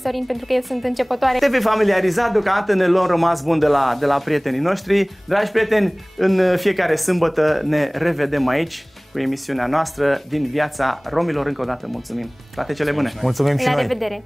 Sorin, pentru că eu sunt începătoare. Te vei familiariza, deocamdată ne luăm rămas bun de la, de la prietenii noștri. Dragi prieteni, în fiecare sâmbătă ne revedem aici cu emisiunea noastră din viața romilor. Încă o dată mulțumim. Toate cele bune! Mulțumim La revedere!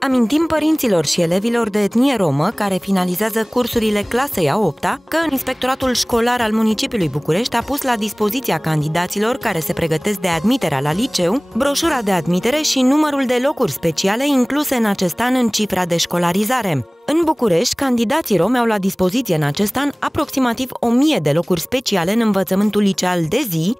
Amintim părinților și elevilor de etnie romă care finalizează cursurile clasei a 8 că Inspectoratul Școlar al Municipiului București a pus la dispoziția candidaților care se pregătesc de admiterea la liceu broșura de admitere și numărul de locuri speciale incluse în acest an în cifra de școlarizare. În București, candidații romi au la dispoziție în acest an aproximativ 1000 de locuri speciale în învățământul liceal de zi,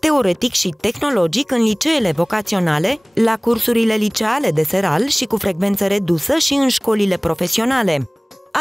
teoretic și tehnologic în liceele vocaționale, la cursurile liceale de seral și cu frecvență redusă și în școlile profesionale.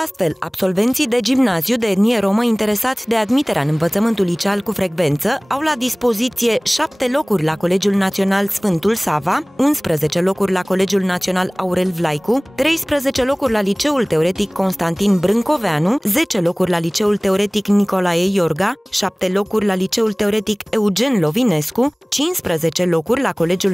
Astfel, absolvenții de gimnaziu de etnie romă interesați de admiterea în învățământul liceal cu frecvență au la dispoziție 7 locuri la Colegiul Național Sfântul Sava, 11 locuri la Colegiul Național Aurel Vlaicu, 13 locuri la Liceul Teoretic Constantin Brâncoveanu, 10 locuri la Liceul Teoretic Nicolae Iorga, 7 locuri la Liceul Teoretic Eugen Lovinescu, 15 locuri la Colegiul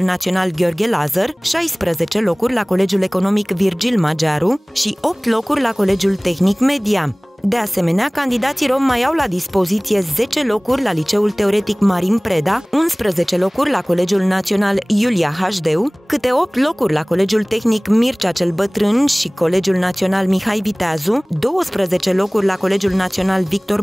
Național Gheorghe Lazar, 16 locuri la Colegiul Economic Virgil Magiaru și 8 locuri la Colegiul Liceul Tehnic Media. De asemenea, candidații rom mai au la dispoziție 10 locuri la Liceul Teoretic Marin Preda, 11 locuri la Colegiul Național Iulia Hajdeu, câte 8 locuri la Colegiul Tehnic Mircea cel Bătrân și Colegiul Național Mihai Viteazu, 12 locuri la Colegiul Național Victor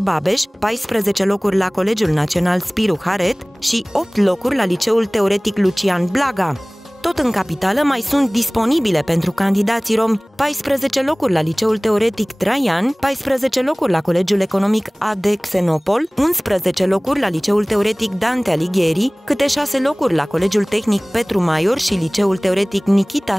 Babeș, 14 locuri la Colegiul Național Spiru Haret și 8 locuri la Liceul Teoretic Lucian Blaga. Tot în capitală mai sunt disponibile pentru candidații romi 14 locuri la Liceul Teoretic Traian, 14 locuri la Colegiul Economic AD Xenopol, 11 locuri la Liceul Teoretic Dante Alighieri, câte 6 locuri la Colegiul Tehnic Petru Maior și Liceul Teoretic Nikita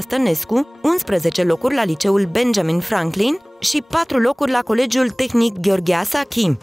Stănescu, 11 locuri la Liceul Benjamin Franklin și 4 locuri la Colegiul Tehnic Gheorghe Sachi.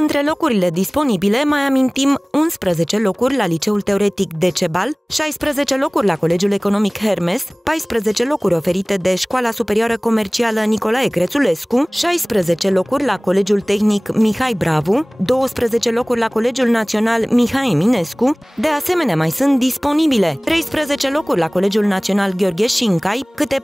Între locurile disponibile mai amintim 11 locuri la Liceul Teoretic Decebal, 16 locuri la Colegiul Economic Hermes, 14 locuri oferite de Școala Superioară Comercială Nicolae Crețulescu, 16 locuri la Colegiul Tehnic Mihai Bravu, 12 locuri la Colegiul Național Mihai Eminescu, de asemenea mai sunt disponibile 13 locuri la Colegiul Național Gheorghe Șincai, câte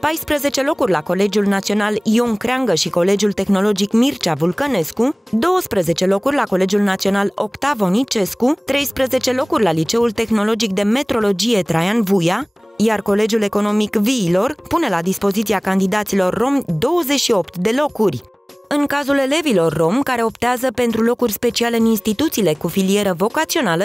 14 locuri la Colegiul Național Ion Creangă și Colegiul Tehnologic Mircea Vulcănescu, 12 locuri locuri la Colegiul Național Octavo Nicescu, 13 locuri la Liceul Tehnologic de Metrologie Traian Vuia, iar Colegiul Economic Viilor pune la dispoziția candidaților rom 28 de locuri. În cazul elevilor rom care optează pentru locuri speciale în instituțiile cu filieră vocațională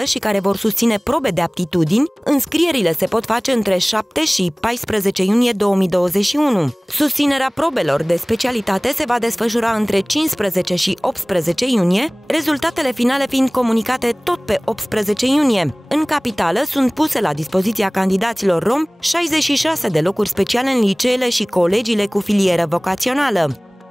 și care vor susține probe de aptitudini, înscrierile se pot face între 7 și 14 iunie 2021. Susținerea probelor de specialitate se va desfășura între 15 și 18 iunie, rezultatele finale fiind comunicate tot pe 18 iunie. În capitală sunt puse la dispoziția candidaților rom 66 de locuri speciale în liceele și colegiile cu filieră vocațională.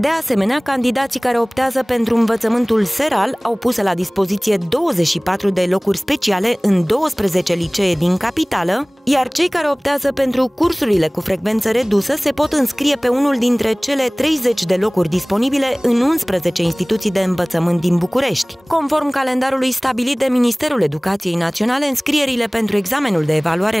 De asemenea, candidații care optează pentru învățământul seral au pus la dispoziție 24 de locuri speciale în 12 licee din capitală, iar cei care optează pentru cursurile cu frecvență redusă se pot înscrie pe unul dintre cele 30 de locuri disponibile în 11 instituții de învățământ din București. Conform calendarului stabilit de Ministerul Educației Naționale, înscrierile pentru examenul de evaluare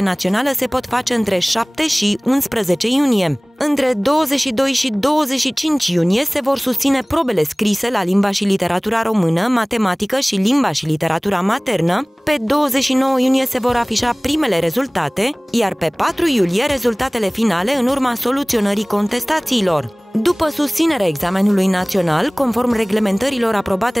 națională se pot face între 7 și 11 iunie. Între 22 și 25 iunie se vor susține probele scrise la limba și literatura română, matematică și limba și literatura maternă. Pe 29 iunie se vor afișa primele rezultate, iar pe 4 iulie rezultatele finale în urma soluționării contestațiilor. După susținerea examenului național, conform reglementărilor aprobate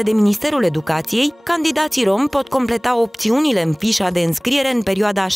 de Ministerul Educației, candidații rom pot completa opțiunile în fișa de înscriere în perioada 16-19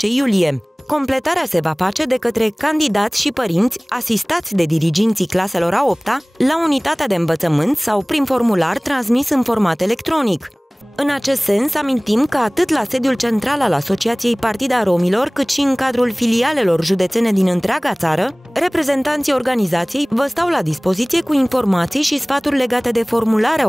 iulie. Completarea se va face de către candidați și părinți asistați de diriginții claselor a 8 la unitatea de învățământ sau prin formular transmis în format electronic. În acest sens, amintim că atât la sediul central al Asociației Partida Romilor, cât și în cadrul filialelor județene din întreaga țară, reprezentanții organizației vă stau la dispoziție cu informații și sfaturi legate de formularea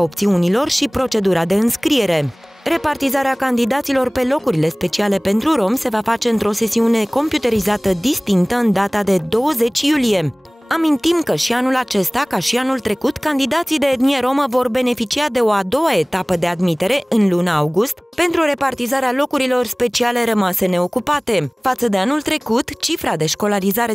opțiunilor și procedura de înscriere. Repartizarea candidaților pe locurile speciale pentru rom se va face într-o sesiune computerizată distinctă în data de 20 iulie. Amintim că și anul acesta, ca și anul trecut, candidații de etnie romă vor beneficia de o a doua etapă de admitere în luna august pentru repartizarea locurilor speciale rămase neocupate. Față de anul trecut, cifra de școlarizare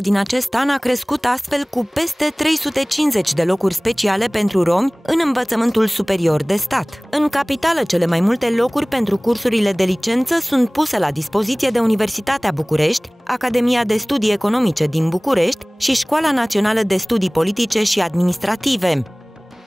din acest an a crescut astfel cu peste 350 de locuri speciale pentru romi în învățământul superior de stat. În capitală, cele mai multe locuri pentru cursurile de licență sunt puse la dispoziție de Universitatea București, Academia de Studii Economice din București și Școala Națională de Studii Politice și Administrative.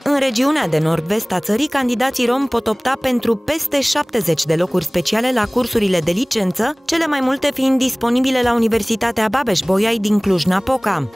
În regiunea de nord-vest a țării, candidații rom pot opta pentru peste 70 de locuri speciale la cursurile de licență, cele mai multe fiind disponibile la Universitatea Babeș-Bolyai din Cluj-Napoca.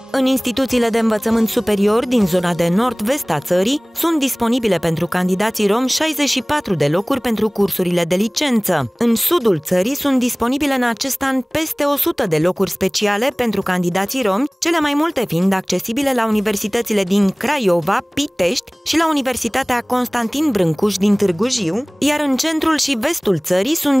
În instituțiile de învățământ superior din zona de nord-vest a țării sunt disponibile pentru candidații rom 64 de locuri pentru cursurile de licență. În sudul țării sunt disponibile în acest an peste 100 de locuri speciale pentru candidații romi, cele mai multe fiind accesibile la universitățile din Craiova, Pitești și la Universitatea Constantin Brâncuș din Târgu Jiu, iar în centrul și vestul țării sunt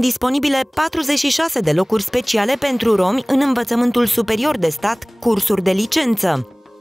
disponibile 46 de locuri speciale pentru romi în învățământul superior de stat, cursuri de licență.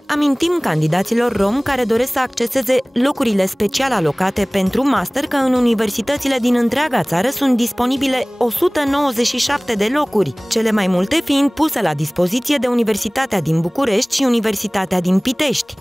Amintim candidaților rom care doresc să acceseze locurile special alocate pentru master că în universitățile din întreaga țară sunt disponibile 197 de locuri, cele mai multe fiind puse la dispoziție de Universitatea din București și Universitatea din Pitești.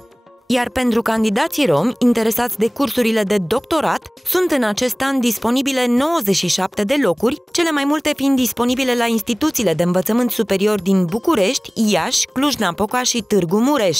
Iar pentru candidații romi interesați de cursurile de doctorat, sunt în acest an disponibile 97 de locuri, cele mai multe fiind disponibile la instituțiile de învățământ superior din București, Iași, Cluj-Napoca și Târgu Mureș.